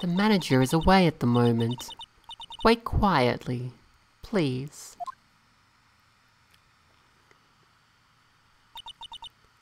The manager is away at the moment. Wait quietly, please.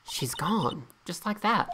She's gone, just like that.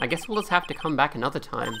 I guess we'll just have to come back another time.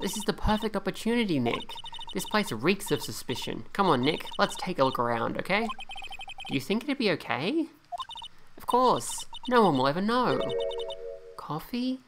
This is the perfect opportunity, Nick. This place reeks of suspicion. Come on, Nick, let's take a look around, okay? Do you think it'd be okay? Course. No one will ever know. Coffee?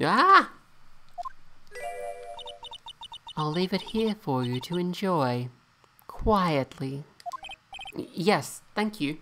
Ah! I'll leave it here for you to enjoy. Quietly. Yes, thank you.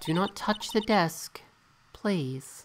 Do not touch the desk, please.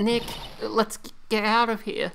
Nick, let's get out of here.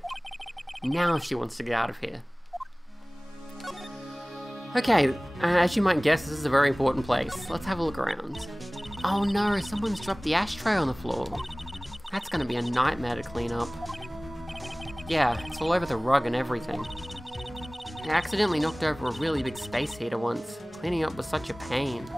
Now she wants to get out of here. Okay, uh, as you might guess, this is a very important place. Let's have a look around. Oh no, someone's dropped the ashtray on the floor. That's gonna be a nightmare to clean up. Yeah, it's all over the rug and everything. I accidentally knocked over a really big space heater once. Cleaning up was such a pain.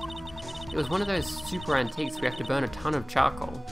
It was one of those super antiques we have to burn a ton of charcoal.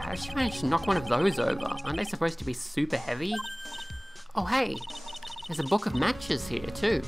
How did she manage to knock one of those over? Aren't they supposed to be super heavy? Oh hey, there's a book of matches here too.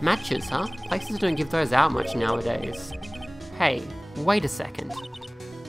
Matches, huh? Places don't give those out much nowadays. Hey, wait a second.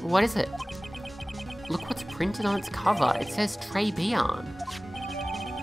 What is it? Look what's printed on its cover. It says Trés Bien.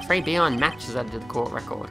Trés Bien matches added to the court record.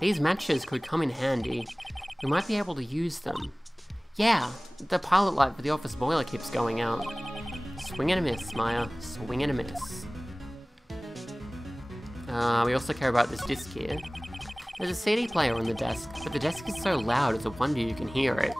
These matches could come in handy. We might be able to use them. Yeah, the pilot light for the office boiler keeps going out. Swing and a miss, Maya. Swing and a miss. Uh, we also care about this disc here. There's a CD player on the desk, but the desk is so loud it's a wonder you can hear it.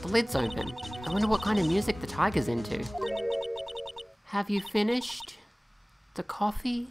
The lid's open. I wonder what kind of music the tiger's into. Have you finished? The coffee?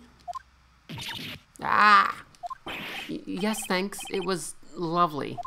Ah! Y yes, thanks. It was lovely.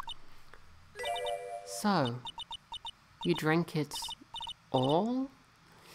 So, you drank it all?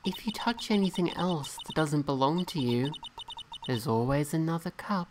if you touch anything else that doesn't belong to you, there's always another cup.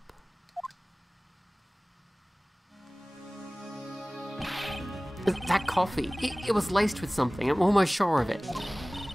That coffee, it, it, was laced with something, I'm almost sure of it.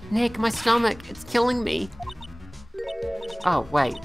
Nick, my stomach, it's killing me. Oh, wait.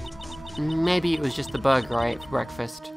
Maybe it was just the burger I ate for breakfast.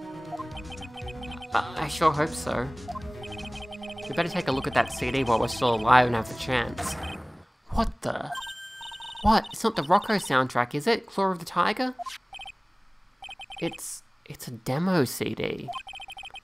Uh, I sure hope so. We better take a look at that CD while we're still alive and have the chance. What the? What? It's not the Rocco soundtrack, is it? Claw of the Tiger? It's... it's a demo CD.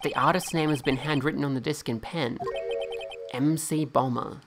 The artist's name has been handwritten on the disc in pen. MC Bomber.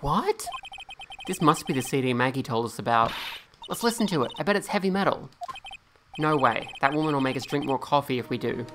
What? This must be the CD Maggey told us about. Let's listen to it. I bet it's heavy metal. No way. That woman will make us drink more coffee if we do.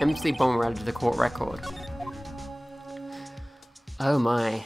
MC Bomber added to the court record. Oh my.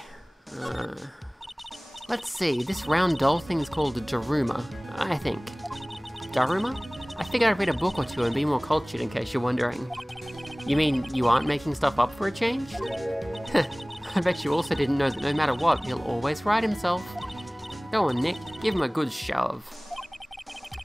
Uh, let's see, this round doll thing is called a Daruma, I think. Daruma? I figured I'd read a book or two and be more cultured in case you're wondering. You mean you aren't making stuff up for a change? I bet you also didn't know that no matter what, he'll always right himself. Go on, Nick, give him a good shove.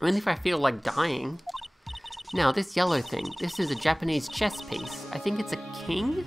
Only if I feel like dying. Now, this yellow thing, this is a Japanese chess piece. I think it's a king?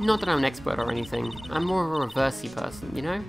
Not that I'm an expert or anything, I'm more of a Reversi person, you know?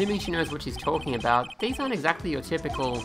Assuming she knows what she's talking about, these aren't exactly your typical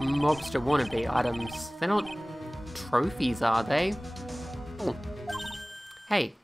mobster wannabe items. They're not trophies, are they? Oh. Hey,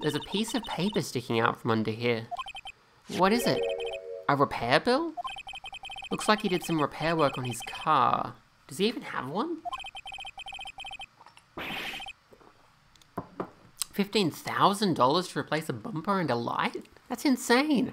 there's a piece of paper sticking out from under here. What is it? A repair bill? Looks like he did some repair work on his car. Does he even have one? $15,000 to replace a bumper and a light? That's insane.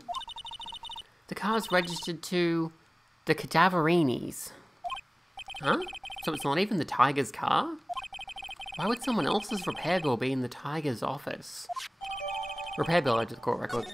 The car's registered to the Cadaverinis. Huh? So it's not even the Tiger's car? Why would someone else's repair bill be in the Tiger's office? Repair bill I just court record.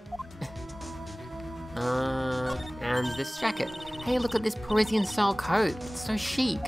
uh, and this jacket. Hey, look at this Parisian style coat. It's so chic.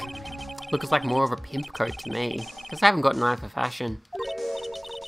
Looks like more of a pimp coat to me, because I haven't got an eye for fashion.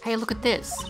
Hey, look at this.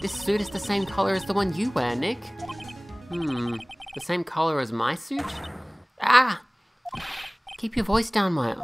This suit is the same color as the one you wear, Nick. Hmm, the same color as my suit? Ah! Keep your voice down, Maya.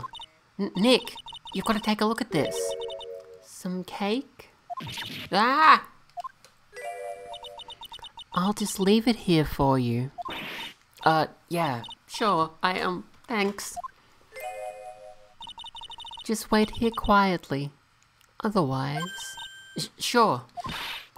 N Nick, you've got to take a look at this. Some cake? Ah! I'll just leave it here for you. Uh, yeah, sure, I, um, thanks. Just wait here quietly. Otherwise... Sh sure.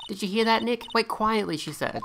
Did you hear that, Nick? Wait quietly, she said.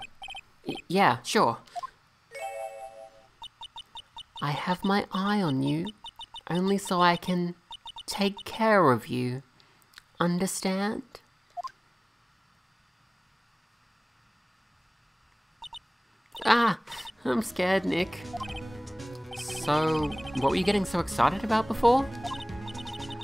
Y yeah, sure. I have my eye on you, only so I can take care of you. Understand? Ah, I'm scared, Nick. So, what were you getting so excited about before?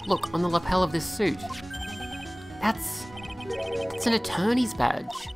Look, on the lapel of this suit. That's... It's an attorney's badge.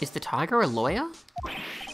Is the tiger a lawyer?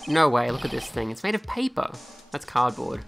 No way, look at this thing. It's made of paper. That's cardboard.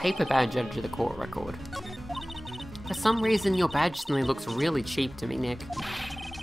Paper badge added to the court record. For some reason, your badge suddenly looks really cheap to me, Nick.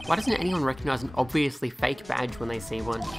Why doesn't anyone recognize an obviously fake badge when they see one?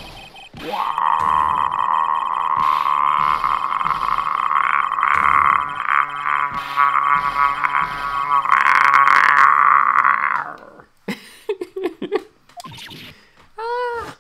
Ah!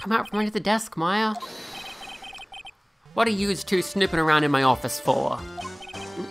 Come out from under the desk, Maya. What are you two snooping around in my office for?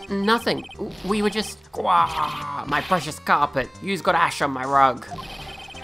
N nothing. We were just... my precious carpet. You's got ash on my rug.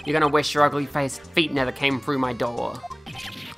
You're gonna wish your ugly faced feet never came through my door.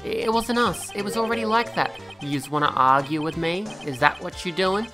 It wasn't us. It was already like that. Yous wanna argue with me? Is that what you're doing?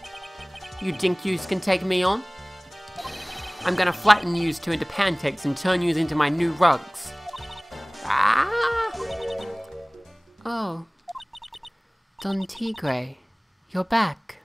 You think yous can take me on? I'm gonna flatten yous two into pancakes and turn yous into my new rugs. Don Tigre, you're back.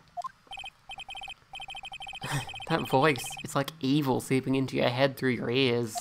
that voice, it's like evil seeping into your head through your ears.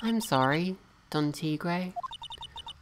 I'm sorry, Don Tigre.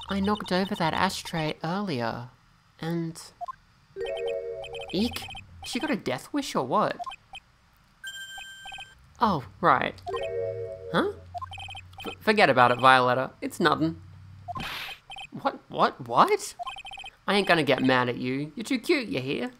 I knocked over that ashtray earlier, and... Eek? She got a death wish or what? Oh, right. Huh? F forget about it, Violetta. It's nothing. What? What? What? I ain't gonna get mad at you. You're too cute, you hear?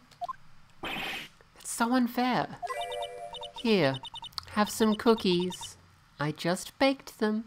That's so unfair. Here, have some cookies. I just baked them.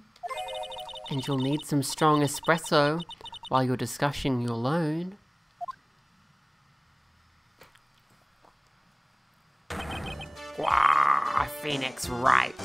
And you'll need some strong espresso while you're discussing your loan. Wow, Phoenix Wright.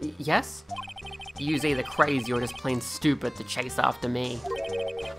Y yes? You's either crazy or just plain stupid to chase after me.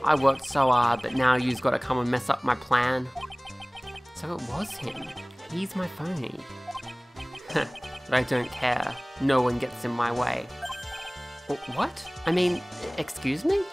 I worked so hard, but now you's gotta come and mess up my plan. So it was him. He's my phony. but I don't care. No one gets in my way. What? I mean, excuse me?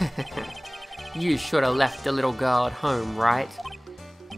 you should have left the little girl at home, right?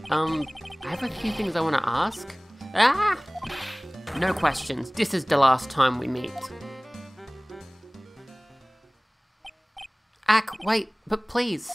Um, I have a few things I want to ask. Ah! No questions. This is the last time we meet. Ack, wait, but please.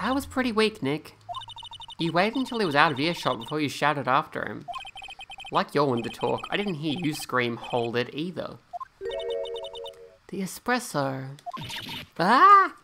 That was pretty weak, Nick. You waited until he was out of earshot before you shouted after him. Like you're one to talk, I didn't hear you scream hold it either. The espresso. Ah!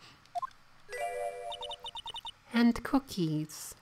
And cookies.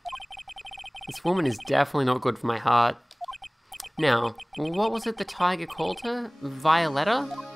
This woman is definitely not good for my heart. Now, what was it the tiger called her? Violetta?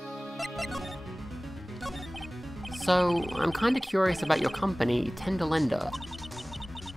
So, I'm kinda curious about your company, Tenderlender.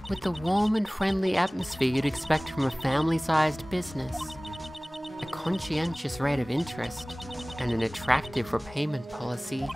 With the warm and friendly atmosphere you'd expect from a family-sized business, a conscientious rate of interest, and an attractive repayment policy,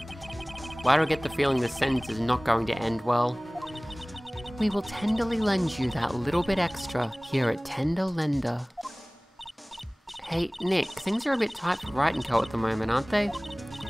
why do I get the feeling this sentence is not going to end well? We will tenderly lend you that little bit extra here at Tender Lender. Hey, Nick, things are a bit tight for Wright & Co at the moment, aren't they?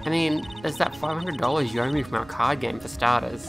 I mean, there's that $500 you owe me from our card game for starters.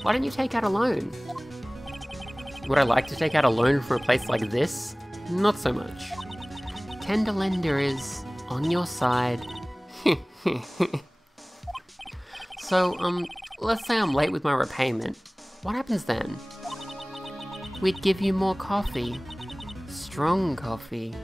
Why don't you take out a loan? Would I like to take out a loan from a place like this? Not so much. Tender Lender is on your side. so, um, let's say I'm late with my repayment. What happens then? We'd give you more coffee. Strong coffee.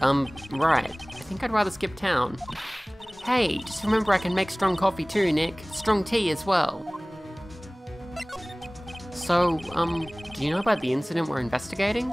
Um, right. I think I'd rather skip town. Hey, just remember I can make strong coffee too, Nick. Strong tea as well. So, um, do you know about the incident we're investigating?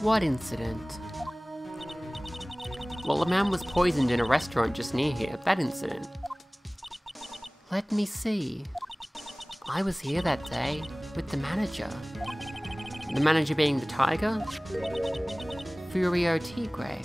What incident? Well, a man was poisoned in a restaurant just near here, that incident. Let me see. I was here that day with the manager. The manager being the tiger? Furio Tigre.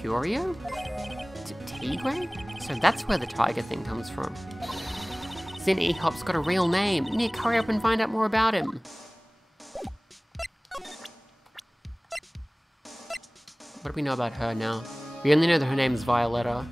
Furio? Tigre? So that's where the tiger thing comes from. Zen E-Hop's got a real name. Nick, hurry up and find out more about him. What do we know about her now? We only know that her name is Violetta.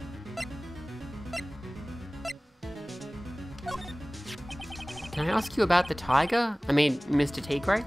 Can I ask you about the tiger? I mean, Mr. Tigre?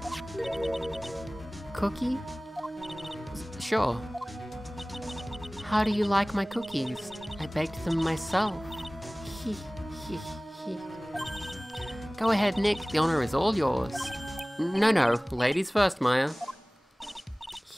Cookie? Sure. How do you like my cookies? I baked them myself. He, he, he. Go ahead, Nick. The honor is all yours. No, no. Ladies first, Maya.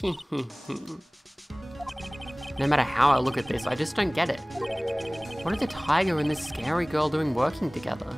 no matter how I look at this, I just don't get it. What are the tiger and this scary girl doing working together?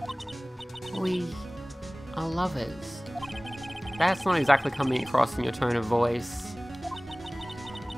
We are lovers. That's not exactly coming across in your tone of voice.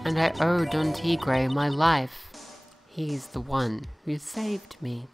And I owe Don Tigre my life. He's the one who saved me.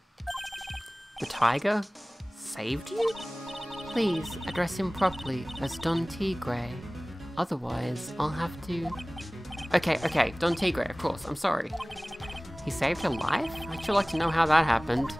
The tiger? Saved you? Please address him properly as Don Tigre. Otherwise, I'll have to... Okay, okay, Don Tigre, of course, I'm sorry. He saved her life? I'd sure like to know how that happened.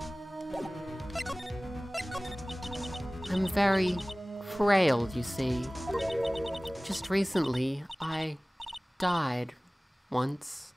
I'm very frail, you see. Just recently, I died once.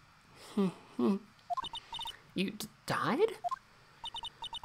you died?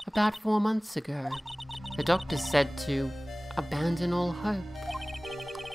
About four months ago. The doctors said to abandon all hope.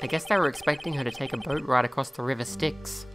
I guess they were expecting her to take a boat ride across the River Styx.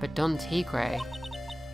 But Don Tigre,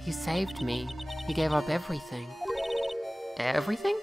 He saved me. He gave up everything. Everything?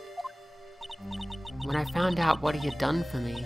When I found out what he had done for me,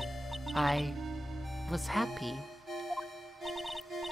I was happy.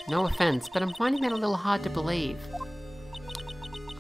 No offense, but I'm finding that a little hard to believe.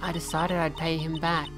I decided I'd pay him back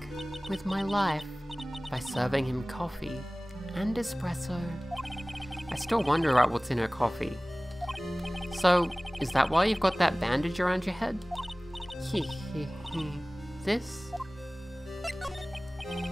with my life by serving him coffee and espresso. I still wonder about what's in her coffee. So, is that why you've got that bandage around your head? this?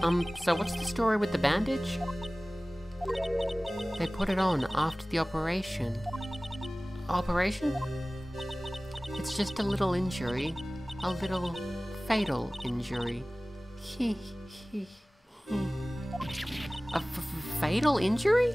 Um, so what's the story with the bandage? They put it on after the operation. Operation? It's just a little injury. A little fatal injury. a fatal injury?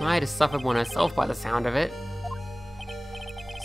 I'd have suffered one herself by the sound of it.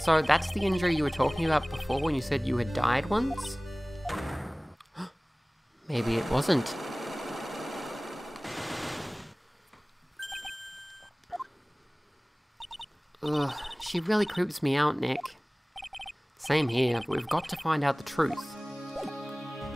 So that's the injury you were talking about before when you said you had died once? Maybe it wasn't. Ugh, she really creeps me out, Nick. Same here, but we've got to find out the truth.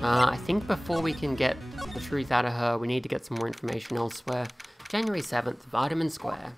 Uh, I think before we can get the truth out of her, we need to get some more information elsewhere. January 7th, Vitamin Square.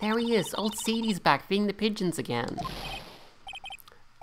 There he is, old Seedy's back feeding the pigeons again.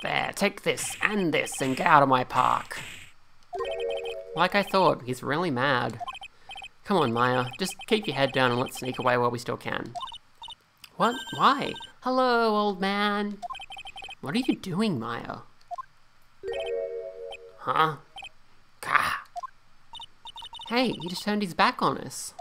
There, take this and this and get out of my park. Like I thought, he's really mad. Come on, Maya, just keep your head down and let's sneak away while we still can. What? Why? Hello, old man. What are you doing, Maya? Huh? Gah. Hey, he just turned his back on us.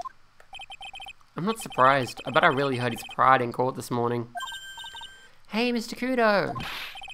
I'm not surprised. I bet I really heard his pride in court this morning. Hey, Mr. Kudo.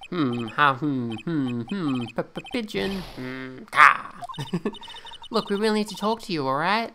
Hmm, ha, hmm, hmm, hmm, p -p pigeon. Hmm, ka. Look, we really need to talk to you, alright?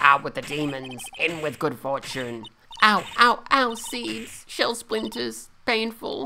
Out with the demons, in with good fortune. Ow, ow, ow, seeds, shell splinters, painful.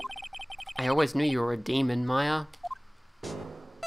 I always knew you were a demon, Maya.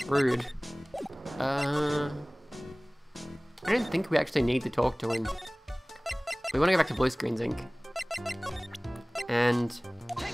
Rude. Uh... I don't think we actually need to talk to him. We want to go back to Blue Screens Inc. And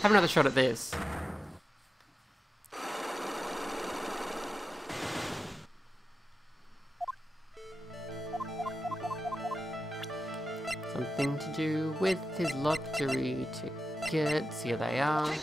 have another shot at this. Something to do with his lottery tickets. Here they are.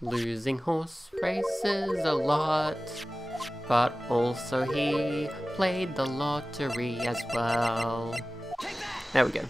Losing horse races a lot. But also he played the lottery as well. There we go.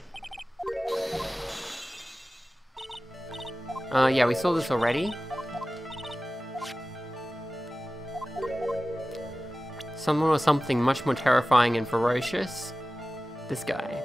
Uh, yeah, we saw this already. Someone or something much more terrifying and ferocious. This guy.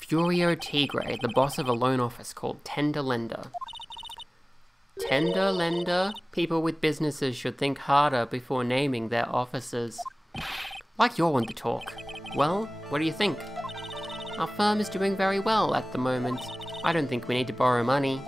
Furio Tigre, the boss of a loan office called Tender Lender. Tender lender, people with businesses should think harder before naming their offices. Like you're one to talk. Well, what do you think? Our firm is doing very well at the moment. I don't think we need to borrow money.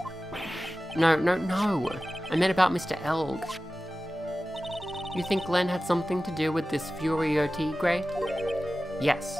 No, no, no! I meant about Mr. Elg. You think Glen had something to do with this Furio Tigre? Yes.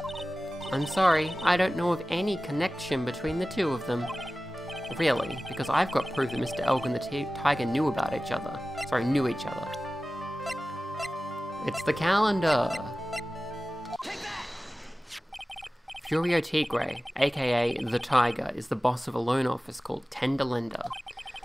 I'm sorry, I don't know of any connection between the two of them. Really, because I've got proof that Mr. Elg and the tiger knew about each other. Sorry, knew each other. It's the calendar! Furio Tigre, aka the Tiger, is the boss of a loan office called Tender Lender.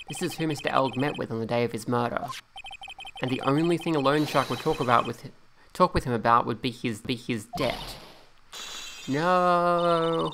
This is who Mr. Elg met with on the day of his murder. And the only thing a loan shark would talk about with him, talk with him about would be his be his debt. No.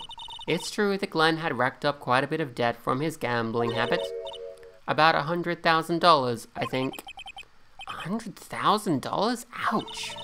It's true that Glen had racked up quite a bit of debt from his gambling habits. About a hundred thousand dollars, I think. A hundred thousand dollars? Ouch!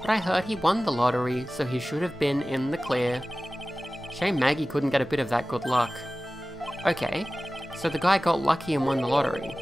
But I heard he won the lottery, so he should have been in the clear. Shame Maggey couldn't get a bit of that good luck. Okay, so the guy got lucky and won the lottery.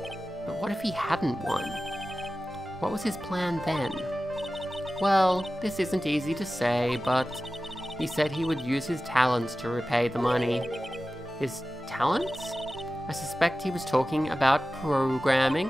But what if he hadn't won? What was his plan then? Well, this isn't easy to say, but he said he would use his talents to repay the money. His talents? I suspect he was talking about programming.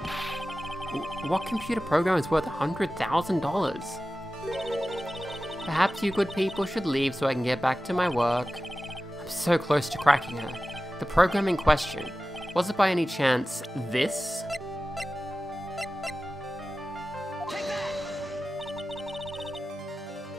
What computer program is worth $100,000? Perhaps you good people should leave so I can get back to my work. I'm so close to cracking her. The program in question, Was it by any chance this?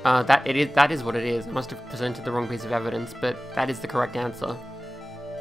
Uh, that it is that is what it is. I must have presented the wrong piece of evidence, but that is the correct answer.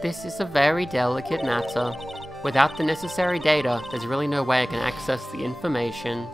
This is a very delicate matter. Without the necessary data, there's really no way I can access the information.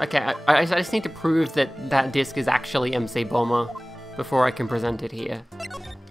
okay, I, I, just need to prove that that disc is actually MC Bomber before I can present it here.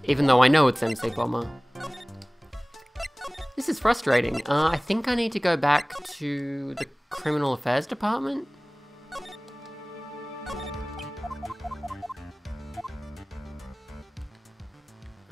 Even though I know it's MC Bomber. This is frustrating. Uh, I think I need to go back to the Criminal Affairs Department?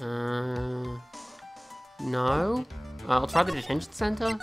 Uh, no? I'll try the detention center.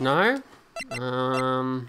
No? Um...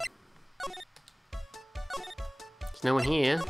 There's no one here.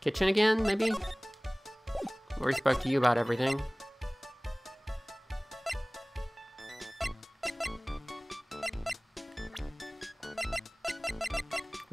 Kitchen again, maybe? Already spoke to you about everything.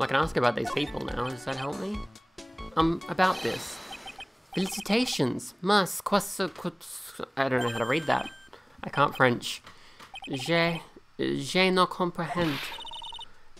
I can ask about these people now. Does that help me? Um, about this. Felicitations, mas quase I don't know how to read that. I can't French. Je, je ne comprehend.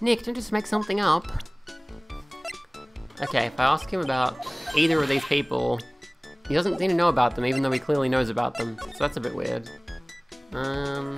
Nick, don't just make something up. Okay, if I ask him about either of these people, he doesn't seem to know about them, even though he clearly knows about them. So that's a bit weird. Um...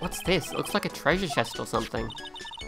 What's this? It looks like a treasure chest or something.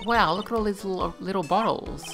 Wow, look at all these little, little bottles.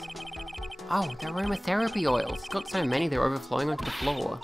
Oh, they're aromatherapy oils. Got so many they're overflowing onto the floor.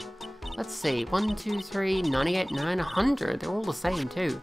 Let's see, 1, 2, 3, 98, 9, 100. They're all the same too.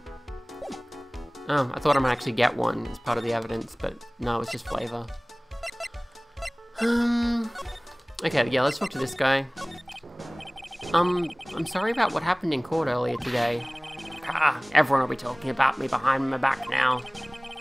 Oh, I thought I might actually get one as part of the evidence, but no, it's just flavor. Um, okay, yeah, let's talk to this guy. Um, I'm sorry about what happened in court earlier today. Ah, everyone will be talking about me behind my back now.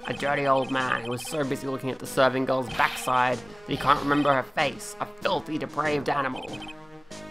A dirty old man who was so busy looking at the serving girl's backside that he can't remember her face. A filthy, depraved animal.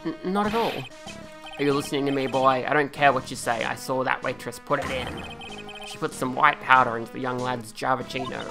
N not at all. Are you listening to me, boy? I don't care what you say. I saw that waitress put it in. She put some white powder into the young lad's Javachino.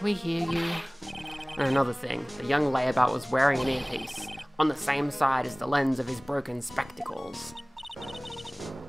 We hear you. And another thing, the young layabout was wearing an earpiece, on the same side as the lens of his broken spectacles.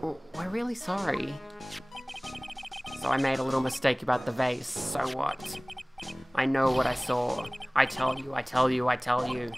Oh, we're really sorry. I made a little mistake about the vase, so what? I know what I saw. I tell you, I tell you, I tell you.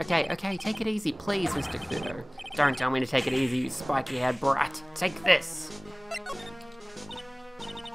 Okay, okay, take it easy, please, Mr. Kudo. Don't tell me to take it easy, you spiky-haired brat. Take this!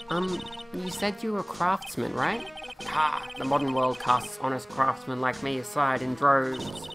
Um, you said you were a craftsman, right? Ah, the modern world casts honest craftsmen like me aside in droves.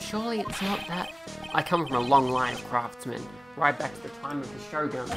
Surely it's not that... I come from a long line of craftsmen right back to the time of the Shoguns.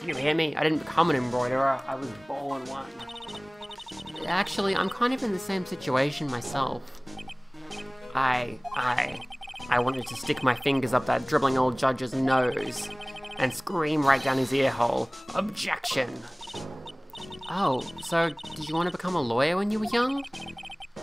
Do you hear me? I didn't become an embroiderer, I was born one. Actually, I'm kind of in the same situation myself. I, I, I wanted to stick my fingers up that dribbling old judge's nose and scream right down his ear hole, objection! Oh, so did you want to become a lawyer when you were young?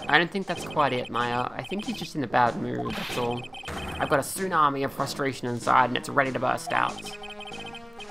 I don't think that's quite it, Maya. I think he's just in a bad mood, that's all. I've got a tsunami of frustration inside and it's ready to burst out.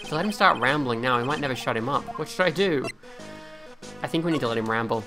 To let him start rambling now, we might never shut him up. What should I do? I think we need to let him ramble.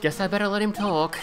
Guess I better let him talk.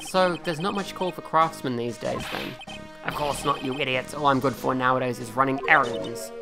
So, there's not much call for craftsmen these days, then. Of course not, you idiots. All I'm good for nowadays is running errands.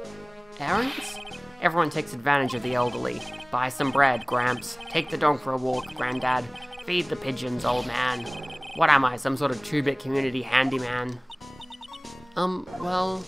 Errands? Everyone takes advantage of the elderly. Buy some bread, Gramps. Take the dog for a walk, Granddad. Feed the pigeons, old man. What am I, some sort of 2-bit community handyman? Um, well...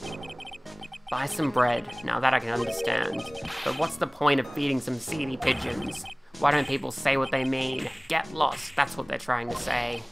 Buy some bread, now that I can understand. But what's the point of feeding some seedy pigeons? Why don't people say what they mean? Get lost, that's what they're trying to say.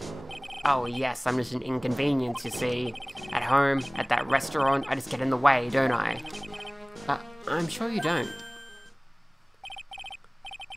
Oh yes, I'm just an inconvenience, you see. At home, at that restaurant, I just get in the way, don't I? Uh, I'm sure you don't.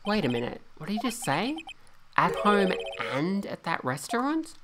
Wait a minute, what did you just say? At home and at that restaurant?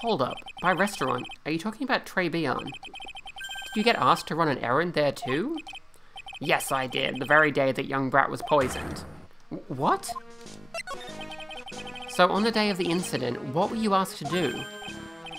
Hold up, by restaurant, are you talking about Trés Bien? Did you get asked to run an errand there too? Yes, I did, the very day that young Brat was poisoned. What? So on the day of the incident, what were you asked to do?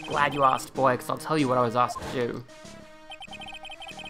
Glad you asked, boy, because I'll tell you what I was asked to do.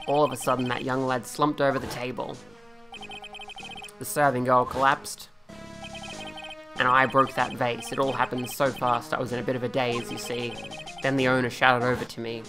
All of a sudden, that young lad slumped over the table. The serving girl collapsed, and I broke that vase. It all happened so fast, I was in a bit of a daze, you see. Then the owner shouted over to me.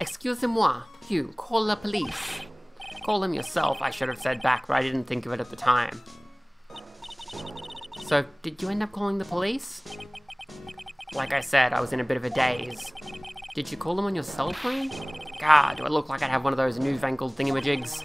Excusez-moi, you, call the police. Call them yourself, I should have said back, but I didn't think of it at the time. So, did you end up calling the police? Like I said, I was in a bit of a daze. Did you call them on your cell phone? God, do I look like I'd have one of those newfangled thingamajigs?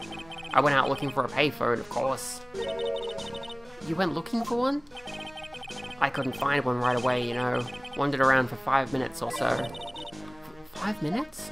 I went out looking for a payphone, of course. You went looking for one? I couldn't find one right away, you know. Wandered around for five minutes or so. F five minutes?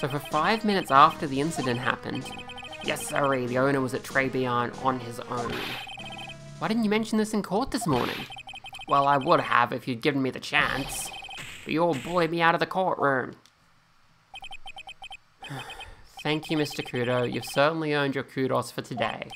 So for five minutes after the incident happened, yes sorry, the owner was at Trés Bien on his own. Why didn't you mention this in court this morning? Well, I would have if you'd given me the chance. But you all bullied me out of the courtroom. Thank you, Mr. Kudo. You've certainly earned your kudos for today.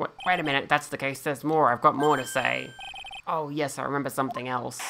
Wait, wait a minute, that's the case. There's more. I've got more to say. Oh, yes, I remember something else.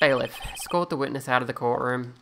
Bailiff, escort the witness out of the courtroom.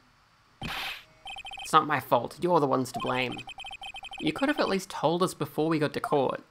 It's not my fault. You're the ones to blame. You could have at least told us before we got to court.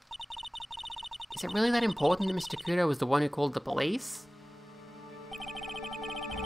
Is it really that important that Mr. Kudo was the one who called the police?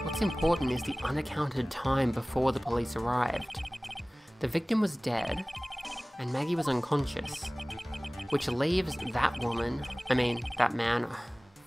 What's important is the unaccounted time before the police arrived. The victim was dead, and Maggey was unconscious, which leaves that woman, I mean, that man,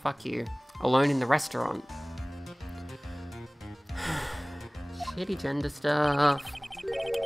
fuck you, alone in the restaurant. Shitty gender stuff.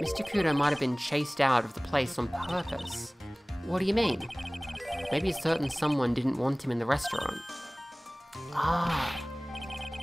Mr. Kudo might have been chased out of the place on purpose. What do you mean? Maybe a certain someone didn't want him in the restaurant. Ah.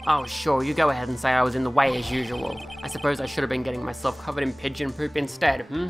Oh, sure, you go ahead and say I was in the way as usual. I suppose I should have been getting myself covered in pigeon poop instead, hmm?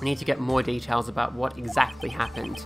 We need to get more details about what exactly happened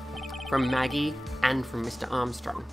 from Maggey and from Mr. Armstrong.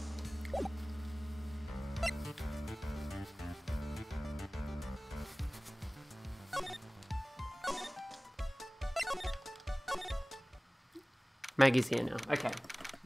Maggey's here now. Okay.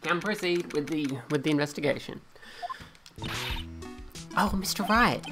Can proceed with the with the investigation. Oh, Mr. Wright.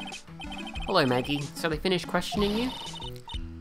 Hello, Maggey. So they finished questioning you?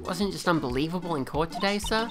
Wasn't just unbelievable in court today, sir?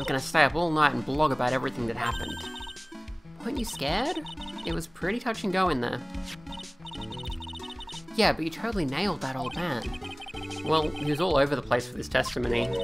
I'm gonna stay up all night and blog about everything that happened. Weren't you scared? It was pretty touch and go in there. Yeah, but you totally nailed that old man. Well, he was all over the place with his testimony.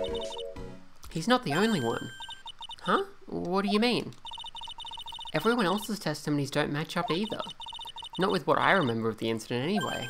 He's not the only one. Huh? What do you mean? Everyone else's testimonies don't match up either. Not with what I remember of the incident anyway.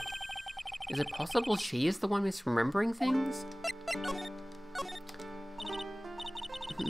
Is it possible she is the one misremembering things?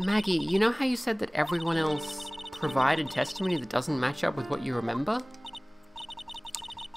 Maggey, you know how you said that everyone else provided testimony that doesn't match up with what you remember?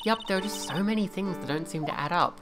Yup, there are just so many things that don't seem to add up.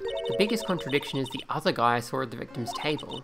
The biggest contradiction is the other guy I saw at the victim's table.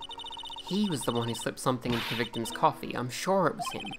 He was the one who slipped something into the victim's coffee, I'm sure it was him.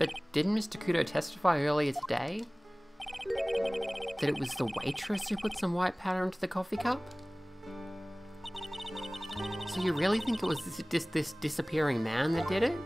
But didn't Mr. Kudo testify earlier today? That it was the waitress who put some white powder into the coffee cup? So you really think it was this, this, this disappearing man that did it?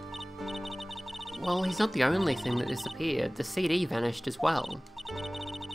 Well, he's not the only thing that disappeared. The CD vanished as well.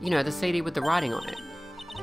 You know, the CD with the writing on it.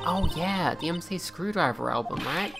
Oh yeah, the MC Screwdriver album, right?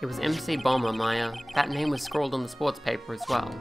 It was MC Bomber, Maya. That name was scrawled on the sports paper as well.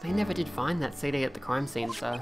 They never did find that CD at the crime scene, sir.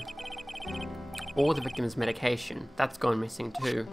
Or the victim's medication. That's gone missing too.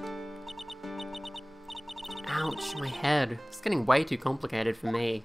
Ouch, my head. It's getting way too complicated for me.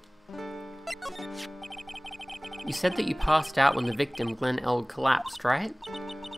You said that you passed out when the victim, Glen Elg, collapsed, right?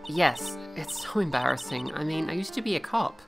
Yes, it's so embarrassing. I mean, I used to be a cop.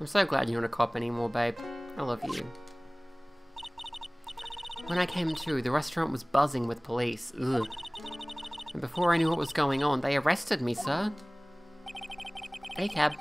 I'm so glad you're not a cop anymore, babe. I love you. When I came to, the restaurant was buzzing with police. Ugh. And before I knew what was going on, they arrested me, sir. Hey, cab.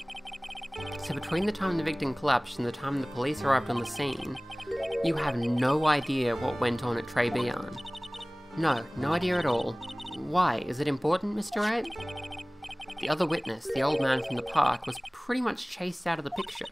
So between the time the victim collapsed and the time the police arrived on the scene, you have no idea what went on at Trés Bien. No, no idea at all. Why? Is it important, Mr. Wright? The other witness, the old man from the park, was pretty much chased out of the picture.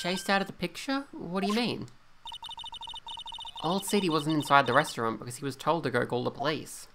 Chased out of the picture? What do you mean? Old Seedy wasn't inside the restaurant because he was told to go call the police.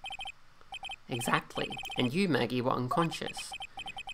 Exactly, and you, Maggey, were unconscious.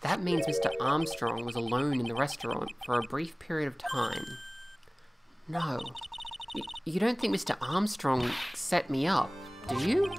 That means Mr. Armstrong was alone in the restaurant for a brief period of time. No. Y you don't think Mr. Armstrong set me up, do you?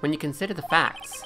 When you consider the facts,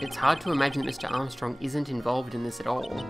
it's hard to imagine that Mr. Armstrong isn't involved in this at all.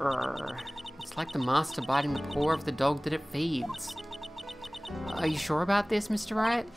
Urgh. It's like the master biting the paw of the dog that it feeds. Are you sure about this, Mr. Wright?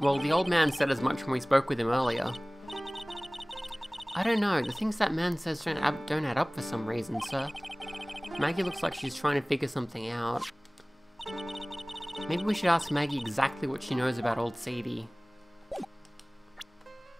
Well, the old man said as much when we spoke with him earlier. I don't know, the things that man says don't, don't add up for some reason, sir. Maggey looks like she's trying to figure something out. Maybe we should ask Maggey exactly what she knows about old Seedy.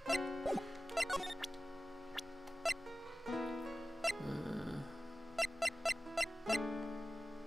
Uh,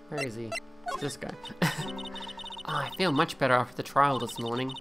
where is he? This guy. oh, I feel much better after the trial this morning.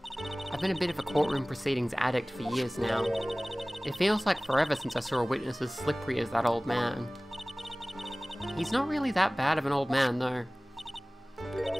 I've been a bit of a courtroom proceedings addict for years now. It feels like forever since I saw a witness as slippery as that old man. He's not really that bad of an old man, though.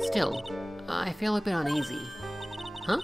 Still, I feel a bit uneasy. Huh?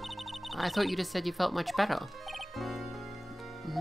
I thought you just said you felt much better.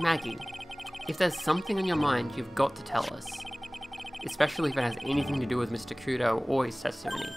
Maggey, if there's something on your mind, you've got to tell us especially if it has anything to do with Mr. Kudo or his testimony.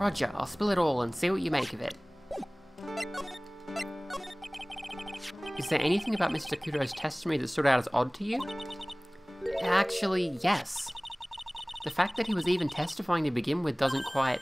Roger, I'll spill it all and see what you make of it. Is there anything about Mr. Kudo's testimony that stood out as odd to you? Actually, yes. The fact that he was even testifying to begin with doesn't quite...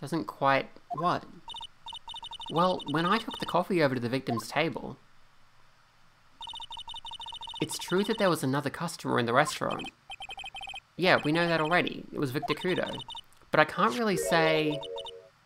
Doesn't quite... what? Well, when I took the coffee over to the victim's table... It's true that there was another customer in the restaurant, yeah, we know that already. It was Victor Kudo. But I can't really say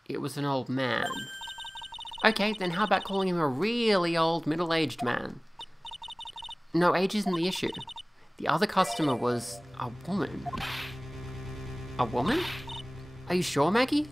it was an old man. Okay, then how about calling him a really old middle-aged man? No, age isn't the issue. The other customer was a woman. A woman? Are you sure, Maggey?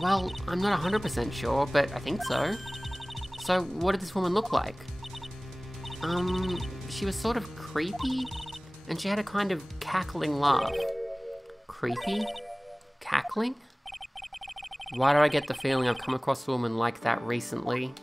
Well, I'm not 100% sure, but I think so. So, what did this woman look like? Um, she was sort of creepy, and she had a kind of cackling laugh. Creepy? Cackling? Why do I get the feeling I've come across a woman like that recently?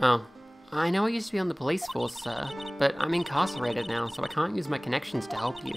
Oh, I know I used to be on the police force, sir, but I'm incarcerated now, so I can't use my connections to help you.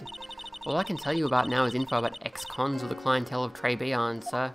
All I can tell you about now is info about ex-cons or the clientele of Trés Bien, sir.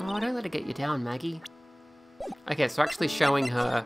Oh, don't let it get you down, Maggey. Okay, so actually showing her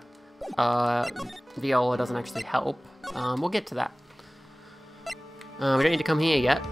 uh, Viola doesn't actually help. Um, we'll get to that. Uh, we don't need to come here yet.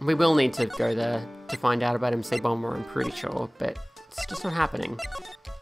We will need to go there to find out about MC Bomber, I'm pretty sure, but it's just not happening.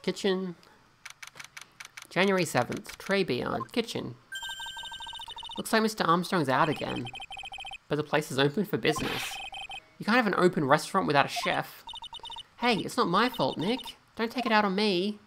Kitchen. January 7th, Trés Bien, kitchen. Looks like Mr. Armstrong's out again, but the place is open for business. You can't have an open restaurant without a chef. Hey, it's not my fault, Nick. Don't take it out on me.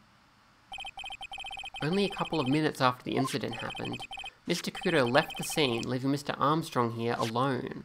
Only a couple of minutes after the incident happened, Mr. Kudo left the scene, leaving Mr. Armstrong here alone.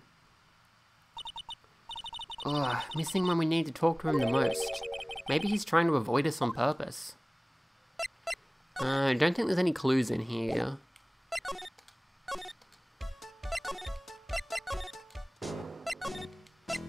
Ugh, missing when we need to talk to him the most. Maybe he's trying to avoid us on purpose. Uh, I don't think there's any clues in here.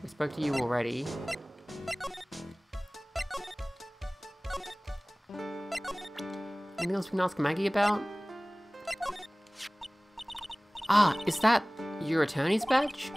We spoke to you already. Anything else we can ask Maggey about? Ah, is that your attorney's badge?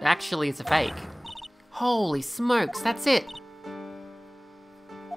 Actually, it's a fake. Holy smokes, that's it!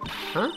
Huh?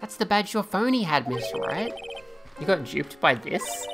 That's the badge your phony had, Mr. Wright? You got duped by this?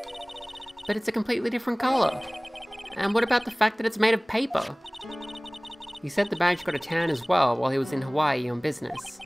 But it's a completely different color. And what about the fact that it's made of paper? He said the badge got a tan as well while he was in Hawaii on business.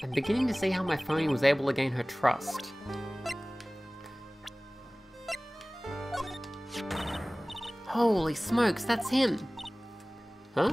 I'm beginning to see how my phony was able to gain her trust. Holy smokes, that's him! Huh?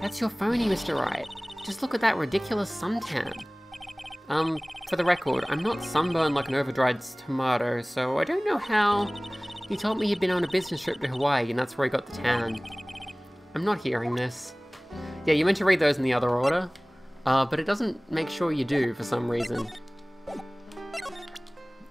That's your phony, Mr. Wright. Just look at that ridiculous suntan. Um, for the record, I'm not sunburned like an overdried tomato, so I don't know how... He told me he'd been on a business trip to Hawaii, and that's where he got the tan. I'm not hearing this. Yeah, you meant to read those in the other order? Uh, but it doesn't make sure you do for some reason.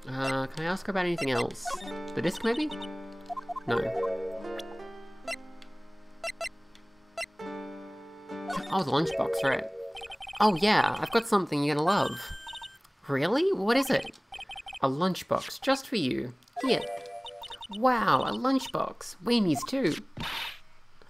Uh, can I ask about anything else? The disc, maybe? No. Oh, the lunchbox, right. Oh yeah, I've got something you're gonna love. Really? What is it? A lunchbox, just for you. Here. Wow, a lunchbox. Weenies too.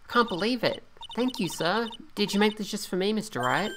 Can't believe it. Thank you, sir. Did you make this just for me, Mr. Wright?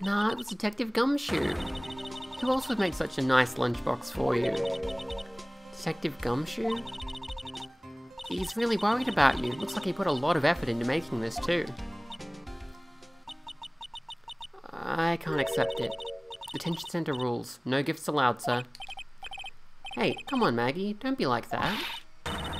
Nah, it was Detective Gumshoe. Who else would make such a nice lunchbox for you? Detective Gumshoe? He's really worried about you. Looks like he put a lot of effort into making this too. I can't accept it. Detention center rules. No gifts allowed, sir. Hey, come on, Maggey. Don't be like that.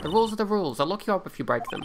The rules are the rules. I'll lock you up if you break them.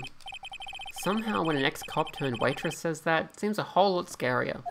Somehow, when an ex-cop turned waitress says that, it seems a whole lot scarier.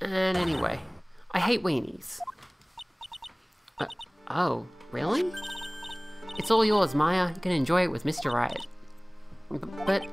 And anyway, I hate weenies. Uh, oh, really? It's all yours, Maya. You can enjoy it with Mr. Wright. But...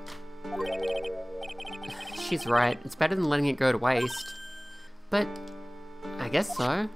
She's right. It's better than letting it go to waste. But... I guess so.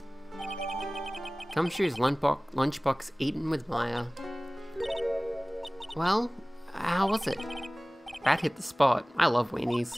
Gumshoe's lunchbox, lunchbox eaten with Maya. Well, how was it? That hit the spot. I love weenies.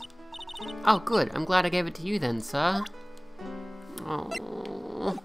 Oh, good. I'm glad I gave it to you then, sir. Oh.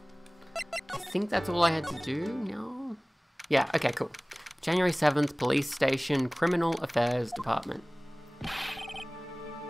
I think that's all I had to do now. Yeah, okay, cool. January 7th, Police Station, Criminal Affairs Department.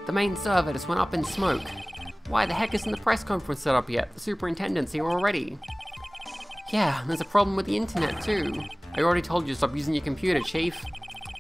The main server just went up in smoke. Why the heck isn't the press conference set up yet? The superintendent's here already. Yeah, there's a problem with the internet too. I already told you to stop using your computer, Chief.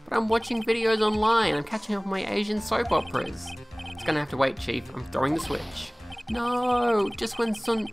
But I'm watching videos online. I'm catching up on my Asian soap operas. It's gonna have to wait, Chief. I'm throwing the switch. No, just when some,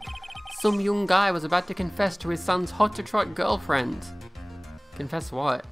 some young guy was about to confess to his son's hot-to-trot girlfriend. Confess what?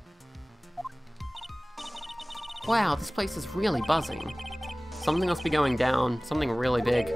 Wow, this place is really buzzing. Something must be going down, something really big.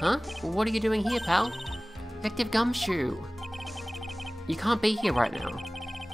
Huh? What are you doing here, pal? Detective Gumshoe. You can't be here right now.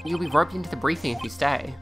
You'll be roped into the briefing if you stay.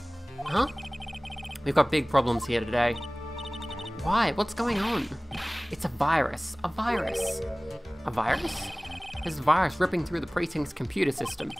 Huh? We've got big problems here today. Why? What's going on? It's a virus. A virus. A virus? There's a virus ripping through the precinct's computer system.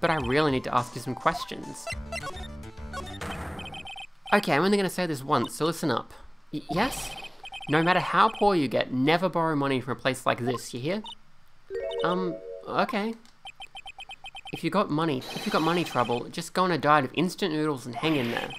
But I really need to ask you some questions. Okay, I'm only going to say this once, so listen up. Yes? No matter how poor you get, never borrow money from a place like this, you hear? Um, okay. If you got money, if you got money trouble, just go on a diet of instant noodles and hang in there.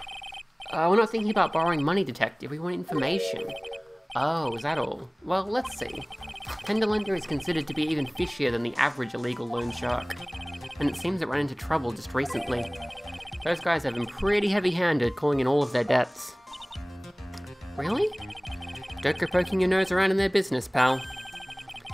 Uh, we're not thinking about borrowing money, detective. We want information. Oh, is that all? Well, let's see. Tender Lender is considered to be even fishier than the average illegal loan shark. And it seems it ran into trouble just recently. Those guys have been pretty heavy-handed calling in all of their debts. Really? Don't go poking your nose around in their business, pal.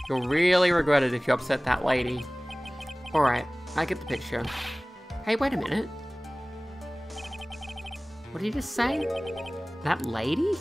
You'll really regret it if you upset that lady. Alright, I get the picture. Hey, wait a minute. What did you just say? That lady?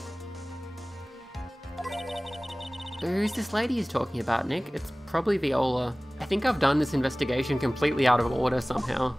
Who's this lady he's talking about, Nick? It's probably Viola. I think I've done this investigation completely out of order somehow.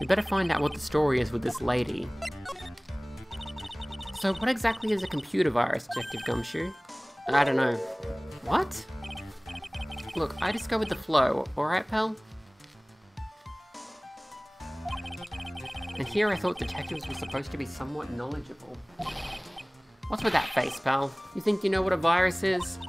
We better find out what the story is with this lady. So what exactly is a computer virus, Detective Gumshoe? I don't know. What? Look, I discovered the flow, alright, pal? And here I thought detectives were supposed to be somewhat knowledgeable. What's with that face, pal? You think you know what a virus is?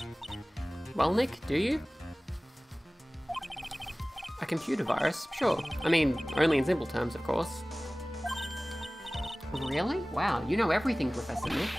Well, Nick, do you? A computer virus? Sure. I mean, only in simple terms, of course. Really? Wow, you know everything, Professor Nick.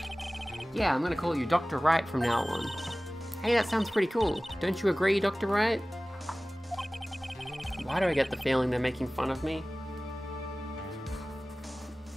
Yeah, I'm gonna call you Dr. Wright from now on. Hey, that sounds pretty cool. Don't you agree, Dr. Wright? Why do I get the feeling they're making fun of me?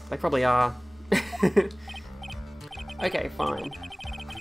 They probably are. okay, fine.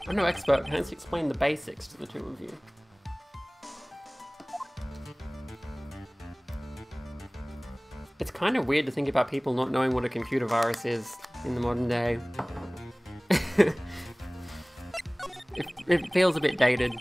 I'm no expert, can I just explain the basics to the two of you? It's kind of weird to think about people not knowing what a computer virus is in the modern day. it, it, feels a bit dated.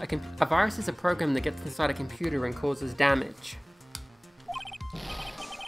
A, a virus is a program that gets inside a computer and causes damage.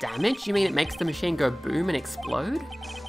Damage? You mean it makes the machine go boom and explode?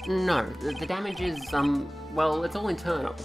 No, the, the damage is, um, well, it's all internal.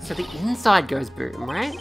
So the inside goes boom, right?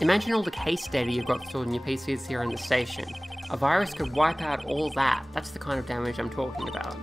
Imagine all the case data you've got stored in your PCs here in the station. A virus could wipe out all that. That's the kind of damage I'm talking about.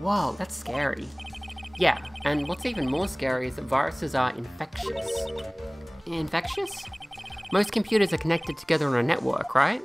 Whoa, that's scary. Yeah, and what's even more scary is that viruses are infectious. Infectious? Most computers are connected together on a network, right?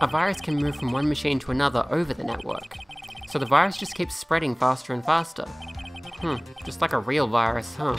A virus can move from one machine to another over the network. So the virus just keeps spreading faster and faster. Hmm, just like a real virus, huh?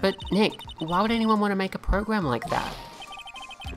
But Nick, why would anyone want to make a program like that?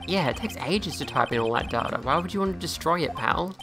Yeah, it takes ages to type in all that data. Why would you want to destroy it, pal?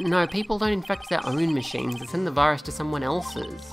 No, people don't infect their own machines, they send the virus to someone else's.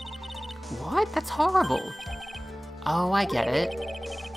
What? That's horrible. Oh, I get it.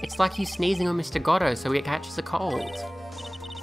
It's like you sneezing on Mr. Godot so he catches a cold.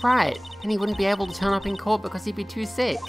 Right, and he wouldn't be able to turn up in court because he'd be too sick.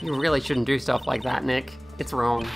You really shouldn't do stuff like that, Nick. It's wrong.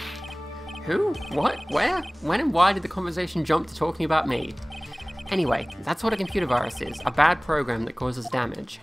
Who? What? Where? When and why did the conversation jump to talking about me? Anyway, that's what a computer virus is, a bad program that causes damage.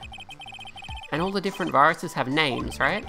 And all the different viruses have names, right?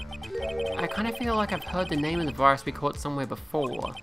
I kind of feel like I've heard the name of the virus we caught somewhere before.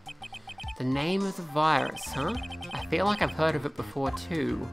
The name of the virus, huh? I feel like I've heard of it before too.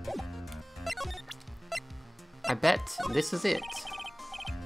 I bet this is it.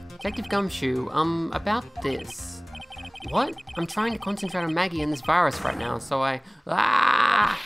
Detective Gumshoe, um, about this. What? I'm trying to concentrate on Maggey and this virus right now, so I... Ah!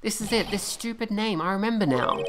This is it, this stupid name, I remember now.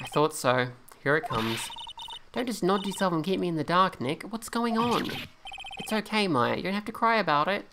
I thought so. Here it comes. Don't just nod yourself and keep me in the dark, Nick. What's going on? It's okay, Maya. You don't have to cry about it.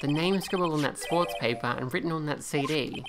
The name scribbled on that sports paper and written on that CD.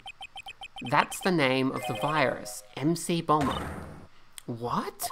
That's the name of the virus, MC Bomber. What?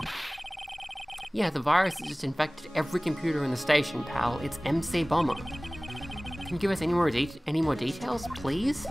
Yeah, the virus has just infected every computer in the station, pal. It's MC Bomber. Can you give us any more, any more details, please?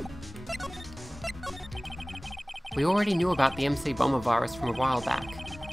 We already knew about the MC Bomber virus from a while back.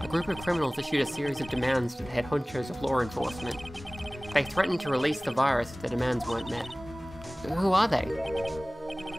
A group of criminals issued a series of demands to the head honchos of law enforcement. They threatened to release the virus if the demands weren't met. Who are they?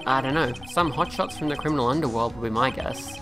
I don't know, some hotshots from the criminal underworld would be my guess.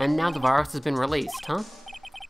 And now the virus has been released, huh?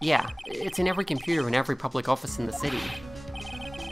Yeah, it's in every computer in every public office in the city.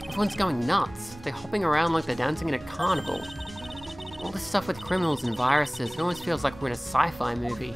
Everyone's going nuts. They're hopping around like they're dancing in a carnival. All this stuff with criminals and viruses, it almost feels like we're in a sci-fi movie.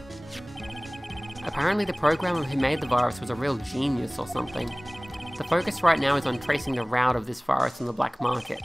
Apparently the programmer who made the virus was a real genius or something. The focus right now is on tracing the route of this virus on the black market.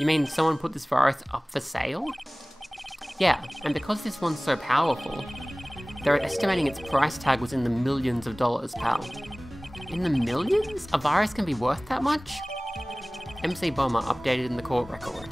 You mean someone put this virus up for sale? Yeah, and because this one's so powerful, they're estimating its price tag was in the millions of dollars, pal. In the millions? A virus can be worth that much? MC Bomber updated in the court record.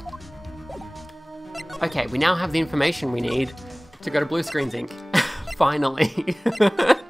Okay, we now have the information we need to go to Blue Screens Inc. Finally.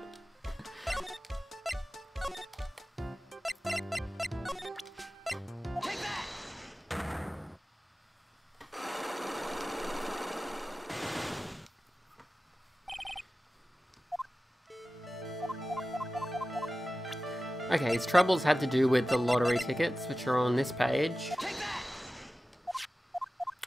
His troubles had to do with the lottery tickets, which are on this page.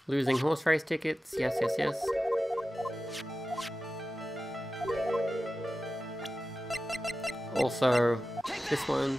Losing horse race tickets, yes, yes, yes. Also, this one.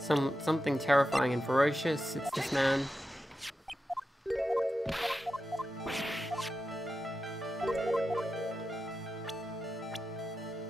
Some something terrifying and ferocious. It's this man.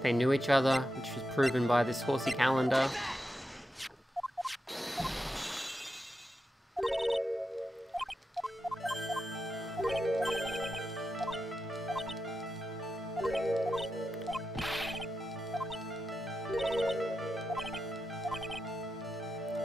They knew each other, which was proven by this horsey calendar.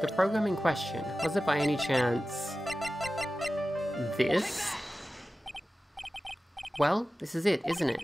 The program in question, was it by any chance... this? Well, this is it, isn't it?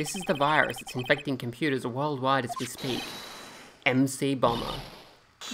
This is the virus that's infecting computers worldwide as we speak. MC Bomber.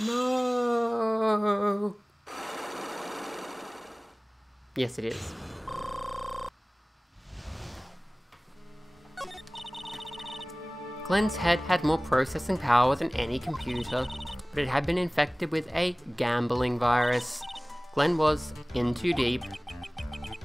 No. Yes, it is. Glen's head had more processing power than any computer, but it had been infected with a gambling virus. Glen was in too deep.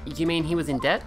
You mean he was in debt?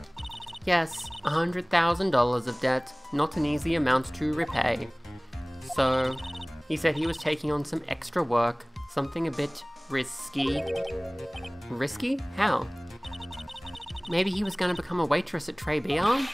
Yes, $100,000 of debt, not an easy amount to repay. So, he said he was taking on some extra work, something a bit risky. Risky? How? Maybe he was going to become a waitress at Trés Bien?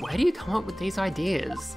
Where do you come up with these ideas?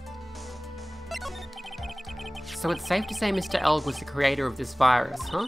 So it's safe to say Mr. Elg was the creator of this virus, huh?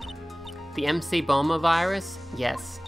The MC Bomber virus? Yes.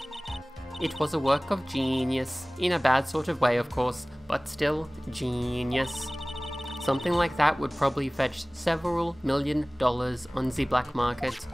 It was a work of genius, in a bad sort of way, of course, but still genius. Something like that would probably fetch several million dollars on the black market.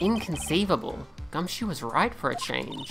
Inconceivable. Gumshoe was right for a change.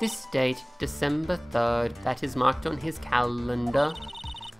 This date, December 3rd, that is marked on his calendar.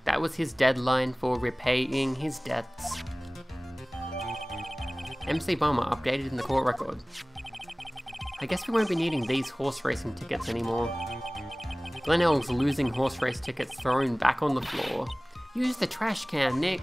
That was his deadline for repaying his debts. MC Bomber updated in the court record. I guess we won't be needing these horse racing tickets anymore. Glen Elg's losing horse race tickets thrown back on the floor. Use the trash can, Nick.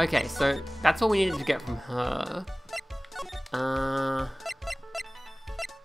Okay, so that's all we needed to get from her. Uh,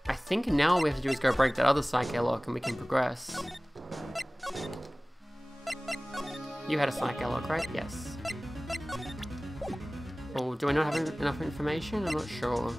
I think now all we have to do is go break that other psych lock and we can progress. You had a psych lock, right? Yes. Oh, do I not have enough information? I'm not sure.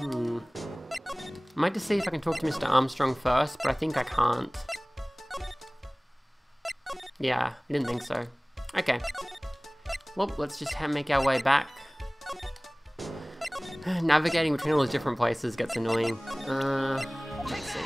Hmm. I might just see if I can talk to Mr. Armstrong first, but I think I can't. Yeah, I didn't think so. Okay. Well, let's just make our way back. Navigating between all those different places gets annoying. Uh, let's see.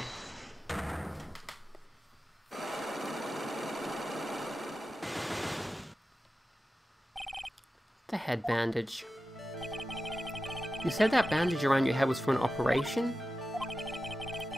The head bandage. You said that bandage around your head was for an operation?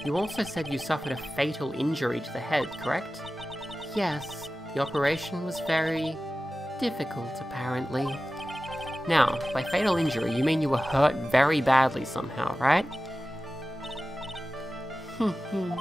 You also said you suffered a fatal injury to the head, correct? Yes, the operation was very difficult, apparently. Now, by fatal injury, you mean you were hurt very badly somehow, right? Hmm.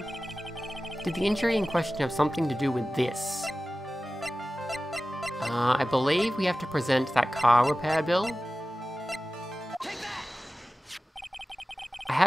Did the injury in question have something to do with this? Uh, I believe we have to present that car repair bill.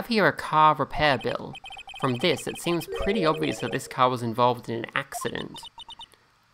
Here a car repair bill. From this, it seems pretty obvious that this car was involved in an accident.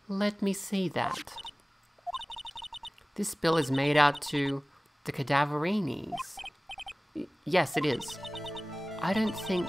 Let me see that. This bill is made out to the Cadaverinis. Yes, it is. I don't think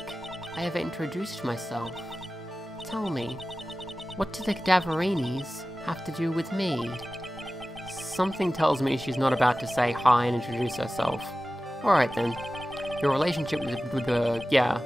I ever introduced myself. Tell me, what do the Cadaverinis have to do with me? Something tells me she's not about to say hi and introduce herself. Alright then. Your relationship with, with the... yeah.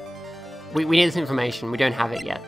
We, we need this information, we don't have it yet.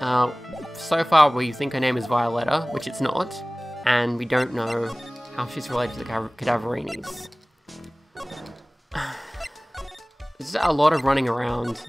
Uh, so far we think her name is Violetta, which it's not, and we don't know how she's related to the Cadaverinis. It's a lot of running around.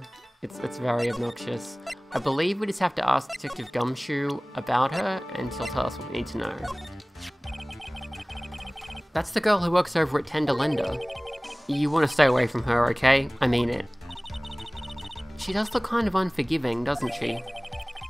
It's, it's very obnoxious. I believe we just have to ask Detective Gumshoe about her, and she'll tell us what we need to know. That's the girl who works over at Tender Lender. You want to stay away from her, okay? I mean it. She does look kind of unforgiving, doesn't she?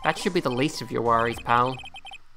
That should be the least of your worries, pal.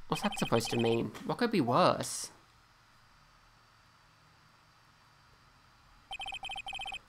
What's that supposed to mean? What could be worse?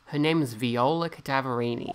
Her name is Viola Cadaverini.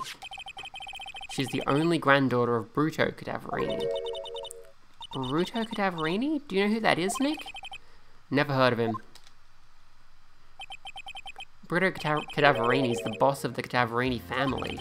She's the only granddaughter of Bruto Cadaverini. Bruto Cadaverini? Do you know who that is, Nick? Never heard of him. Bruto Cadaverini is the boss of the Cadaverini family.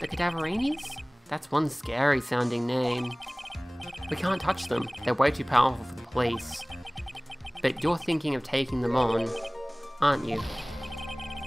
The Cadaverinis? That's one scary sounding name. We can't touch them, they're way too powerful for the police. But you're thinking of taking them on, aren't you?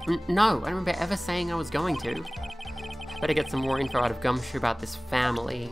N no, I don't remember ever saying I was going to. Better get some more info out of Gumshoe about this family.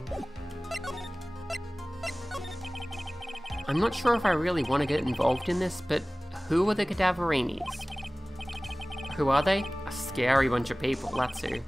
I'm not sure if I really want to get involved in this, but who are the Cadaverinis? Who are they? A scary bunch of people, that's who.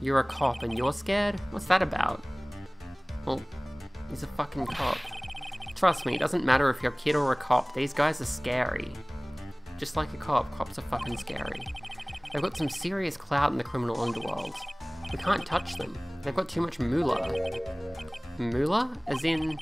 You're a cop and you're scared? What's that about? Well, he's a fucking cop. Trust me, it doesn't matter if you're a kid or a cop, these guys are scary. Just like a cop, cops are fucking scary. They've got some serious clout in the criminal underworld. We can't touch them. They've got too much moolah. Moolah? As in,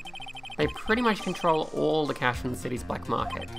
they pretty much control all the cash in the city's black market.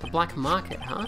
The black market, huh?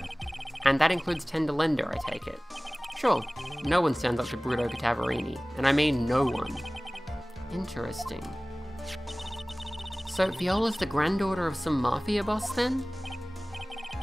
And that includes Tender Lender, I take it. Sure, no one stands up to Bruto Cadaverini, and I mean no one. Interesting. So Viola's the granddaughter of some mafia boss then?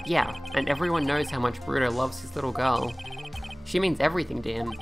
Yeah, and everyone knows how much Bruto loves his little girl. She means everything to him.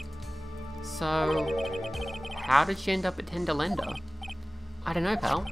So, how did she end up at Tender Lender? I don't know, pal.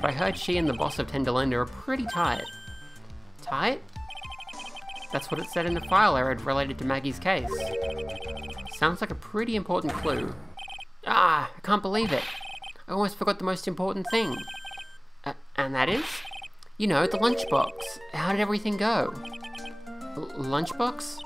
but I heard she and the boss of Tender Lender are pretty tight. Tight? That's what it said in the file I read related to Maggey's case. Sounds like a pretty important clue. Ah, I can't believe it. I almost forgot the most important thing. Uh, and that is? You know, the lunchbox. How did everything go? L lunchbox?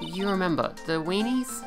You remember, the weenies?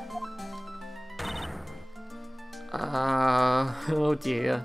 Uh, oh dear.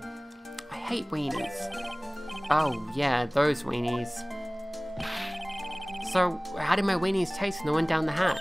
I hate weenies. Oh, yeah, those weenies. So, how did my weenies taste when they went down the hatch?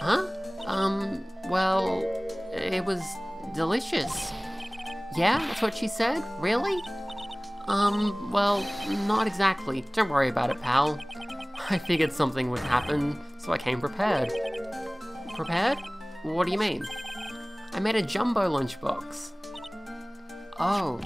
Huh? Um, well, it was delicious. Yeah, that's what she said? Really? Um, well, not exactly. Don't worry about it, pal. I figured something would happen, so I came prepared. Prepared? What do you mean? I made a jumbo lunchbox. Oh.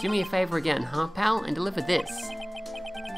Do me a favor again, huh, pal, and deliver this.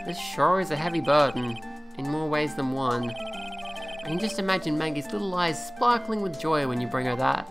This sure is a heavy burden, in more ways than one. I can just imagine Maggey's little eyes sparkling with joy when you bring her that.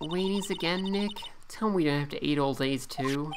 Weenies again, Nick? Tell me we don't have to eat all these too.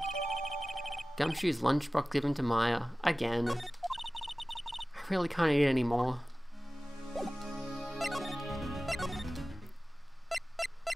Gumshoe's lunchbox given to Maya. Again. I really can't eat anymore.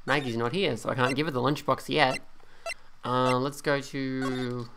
Maggey's not here, so I can't give her the lunchbox yet. Uh, let's go to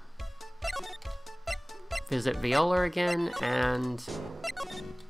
visit Viola again, and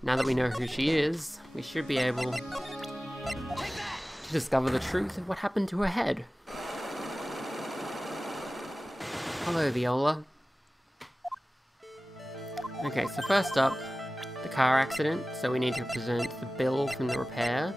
now that we know who she is, we should be able to discover the truth of what happened to her head. Hello, Viola. Okay, so first up, the car accident, so we need to present the bill from the repair.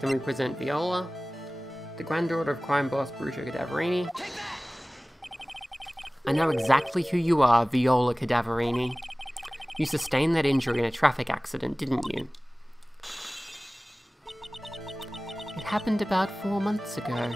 Then we present Viola, the granddaughter of crime boss Bruto Cadaverini. I know exactly who you are, Viola Cadaverini. You sustained that injury in a traffic accident, didn't you? It happened about four months ago.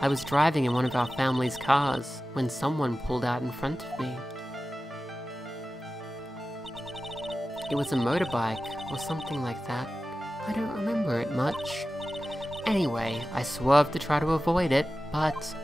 I was driving in one of our family's cars when someone pulled out in front of me. It was a motorbike or something like that. I don't remember it much. Anyway, I swerved to try to avoid it, but...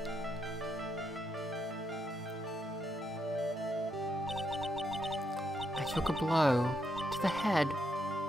I took a blow to the head,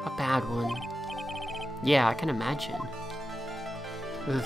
a bad one. Yeah, I can imagine. Ugh.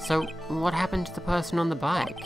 So, what happened to the person on the bike?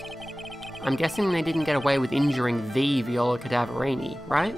I'm guessing they didn't get away with injuring the Viola Cadaverini, right?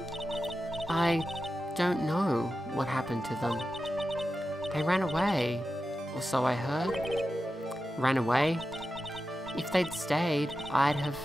I don't know what happened to them. They ran away, or so I heard. Ran away? If they'd stayed, I'd have...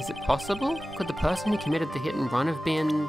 Is it possible? Could the person who committed the hit and run have been...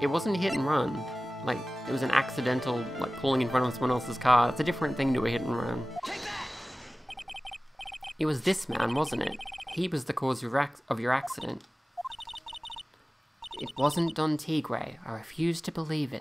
It wasn't a hit and run. Like, it was an accidental, like, pulling in front of someone else's car. It's a different thing to a hit and run. It was this man, wasn't it? He was the cause of your, of your accident. It wasn't Don Tigre. I refuse to believe it.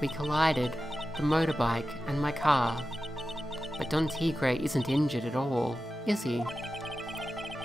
We collided, the motorbike and my car. But Don Tigre isn't injured at all, is he?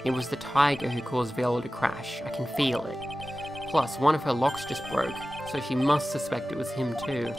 It was the tiger who caused Viola to crash. I can feel it. Plus, one of her locks just broke, so she must suspect it was him too.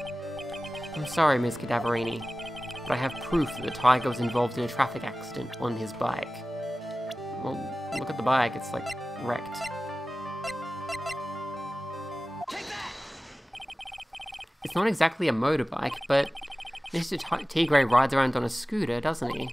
I'm sorry, Ms. Cadaverini, but I have proof that the tiger was involved in a traffic accident on his bike. Well, look at the bike, it's like wrecked. It's not exactly a motorbike, but Mr. Tigre rides around on a scooter, doesn't he?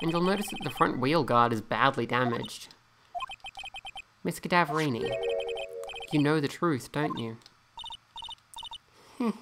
And you'll notice that the front wheel guard is badly damaged. Miss Cadaverini, you know the truth, don't you?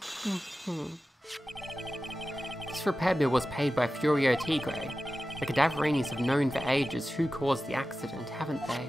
this repair bill was paid by Furio Tigre. The Cadaverinis have known for ages who caused the accident, haven't they?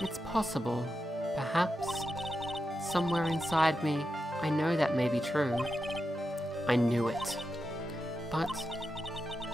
It's possible, perhaps. Somewhere inside me, I know that may be true. I knew it. But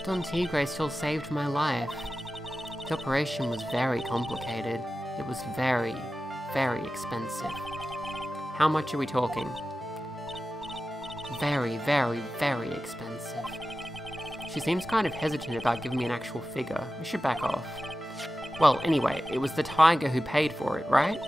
Don Tigre still saved my life. The operation was very complicated. It was very, very expensive. How much are we talking? Very, very, very expensive. She seems kind of hesitant about giving me an actual figure. We should back off. Well, anyway, it was the tiger who paid for it, right?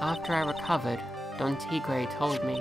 After I recovered, Don Tigre told me.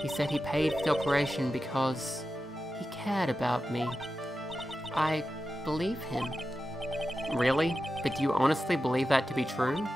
He said he paid for the operation because he cared about me. I believe him. Really? But do you honestly believe that to be true?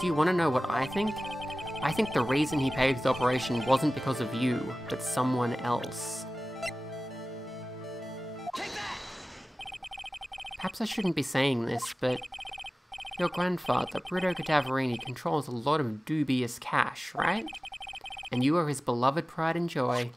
Do you want to know what I think? I think the reason he paid for the operation wasn't because of you, but someone else. Perhaps I shouldn't be saying this, but your grandfather, Bruto Cadaverini, controls a lot of dubious cash, right? And you are his beloved pride and joy.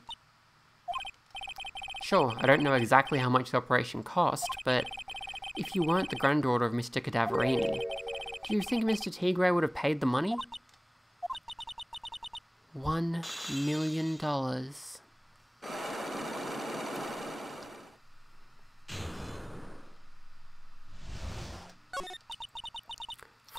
Sure, I don't know exactly how much the operation cost, but if you weren't the granddaughter of Mr. Cadaverini, do you think Mr. Tigre would have paid the money? One million dollars.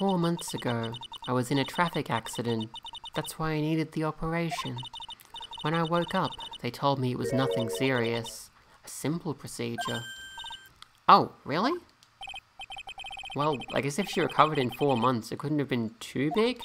Four months ago, I was in a traffic accident. That's why I needed the operation. When I woke up, they told me it was nothing serious. A simple procedure. Oh, really? Well, I guess if she recovered in four months, it couldn't have been too big?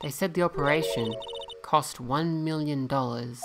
They said the operation cost one million dollars.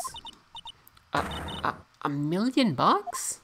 A, a, a million bucks?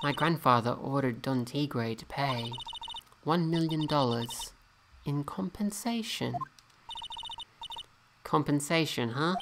My grandfather ordered Don Tigre to pay one million dollars in compensation. Compensation, huh?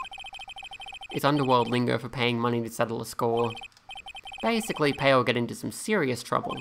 It's underworld lingo for paying money to settle a score. Basically, pay or get into some serious trouble.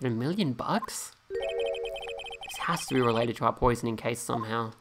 But a million bucks? This has to be related to our poisoning case somehow.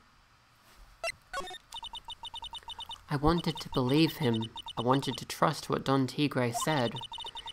I wanted to believe him. I wanted to trust what Don Tigre said.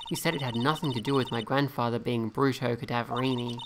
He said it had nothing to do with my grandfather being Bruto Cadaverini.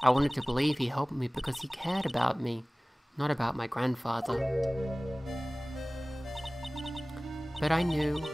I wanted to believe he helped me because he cared about me, not about my grandfather. But I knew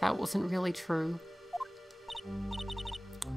that wasn't really true.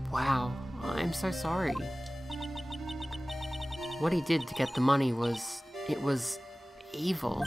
Wow, I'm so sorry. What he did to get the money was... it was... evil.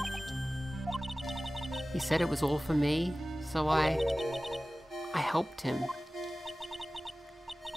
He said it was all for me, so I... I helped him.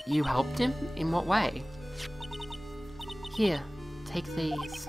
You helped him? In what way? Here, take these.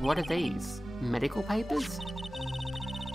What are these? Medical papers?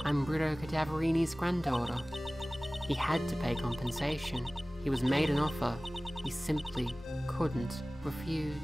I'm Bruto Cadaverini's granddaughter. He had to pay compensation. He was made an offer. He simply couldn't refuse.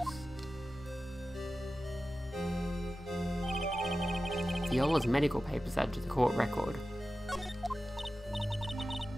Viola's medical papers added to the court record.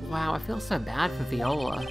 Wow, I feel so bad for Viola.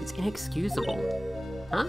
It's inexcusable. Huh?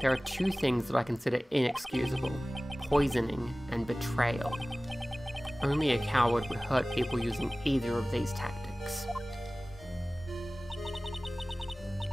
There are two things that I consider inexcusable. Poisoning and betrayal. Only a coward would hurt people using either of these tactics.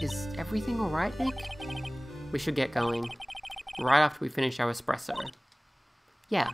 Is everything alright, Nick? We should get going. Right after we finish our espresso. Yeah.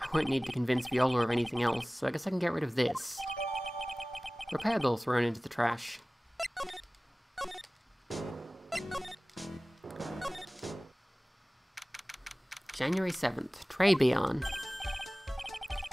I won't need to convince Viola of anything else, so I guess I can get rid of this. Repair bill thrown into the trash. January 7th, Trés Bien.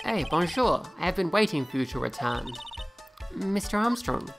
Hey, bonjour. I have been waiting for you to return. Mr. Armstrong.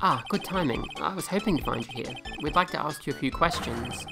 Ah, good timing. I was hoping to find you here. We'd like to ask you a few questions.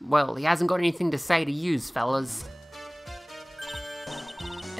Well, he hasn't got anything to say to use, fellas.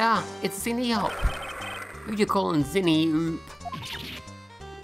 Ah, it's Zinny Hop. Who you calling Zinny Oop?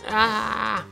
Ah!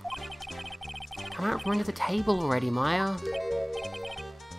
Come out from under the table already, Maya.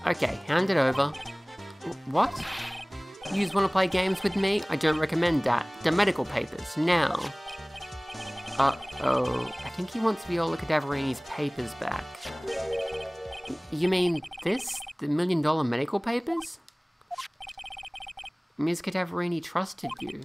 Okay, hand it over. What? You just want to play games with me? I don't recommend that. The medical papers, now. Uh-oh. I think he wants Viola Cadaverini's papers back. You mean this? The million dollar medical papers? Ms. Cadaverini trusted you.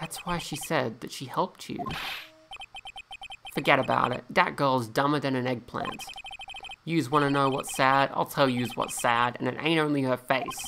That's why she said that she helped you. Forget about it. That girl's dumber than an eggplant. Yous wanna know what's sad? I'll tell yous what's sad, and it ain't only her face.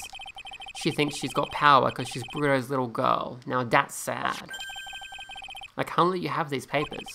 She thinks she's got power because she's Bruto's little girl. Now that's sad. I can't let you have these papers.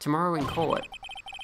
Tomorrow in court,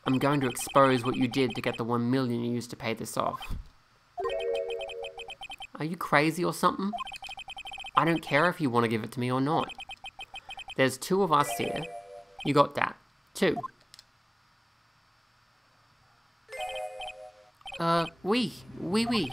I'm going to expose what you did to get the one million you used to pay this off. Are you crazy or something? I don't care if you want to give it to me or not. There's two of us here. You got that. Two. Uh, we, we, oui.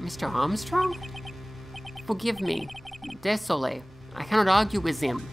Mr. Armstrong? Forgive me. Désolé. I cannot argue with him.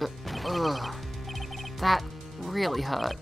Uh, ugh. That really hurt.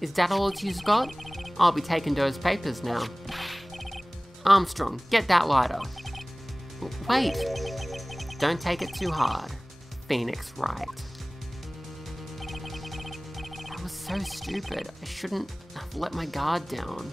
Is that all you've got? I'll be taking those papers now. Armstrong, get that lighter. Wait! Don't take it too hard. Phoenix Wright. So stupid. I shouldn't have let my guard down.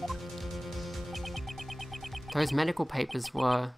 Those medical papers were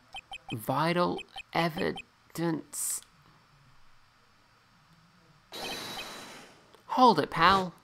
vital evidence. Hold it, pal.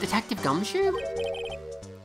Detective Gumshoe?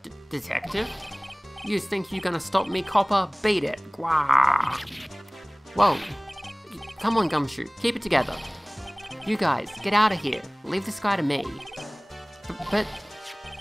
D detective? You think you're gonna stop me, copper? Beat it. Gwah. Whoa. Come on, Gumshoe. Keep it together. You guys, get out of here. Leave this guy to me. B but,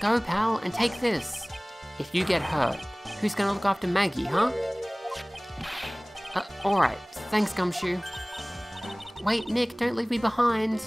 go, pal, and take this. If you get hurt, who's gonna look after Maggey, huh? Uh, alright. Thanks, Gumshoe. Wait, Nick, don't leave me behind.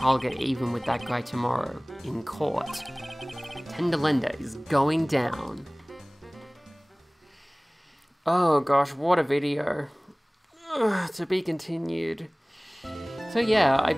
I'll get even with that guy tomorrow, in court. Tender Lender is going down. Oh gosh, what a video. Ugh, to be continued. So yeah, I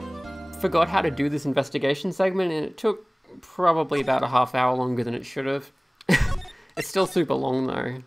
forgot how to do this investigation segment and it took probably about a half hour longer than it should have. it's still super long though.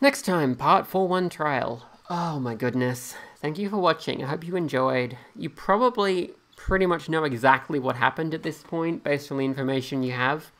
Next time, part 4-1 trial. Oh my goodness. Thank you for watching. I hope you enjoyed. You probably pretty much know exactly what happened at this point based on the information you have.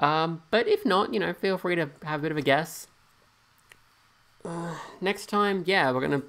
Um, but if not, you know, feel free to have a bit of a guess. Uh, next time, yeah, we're going to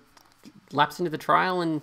lapse into the trial and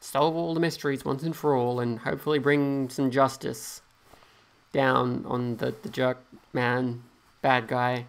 solve all the mysteries once and for all and hopefully bring some justice down on the, the jerk man, bad guy,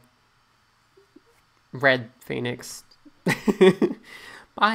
Red Phoenix. Bye.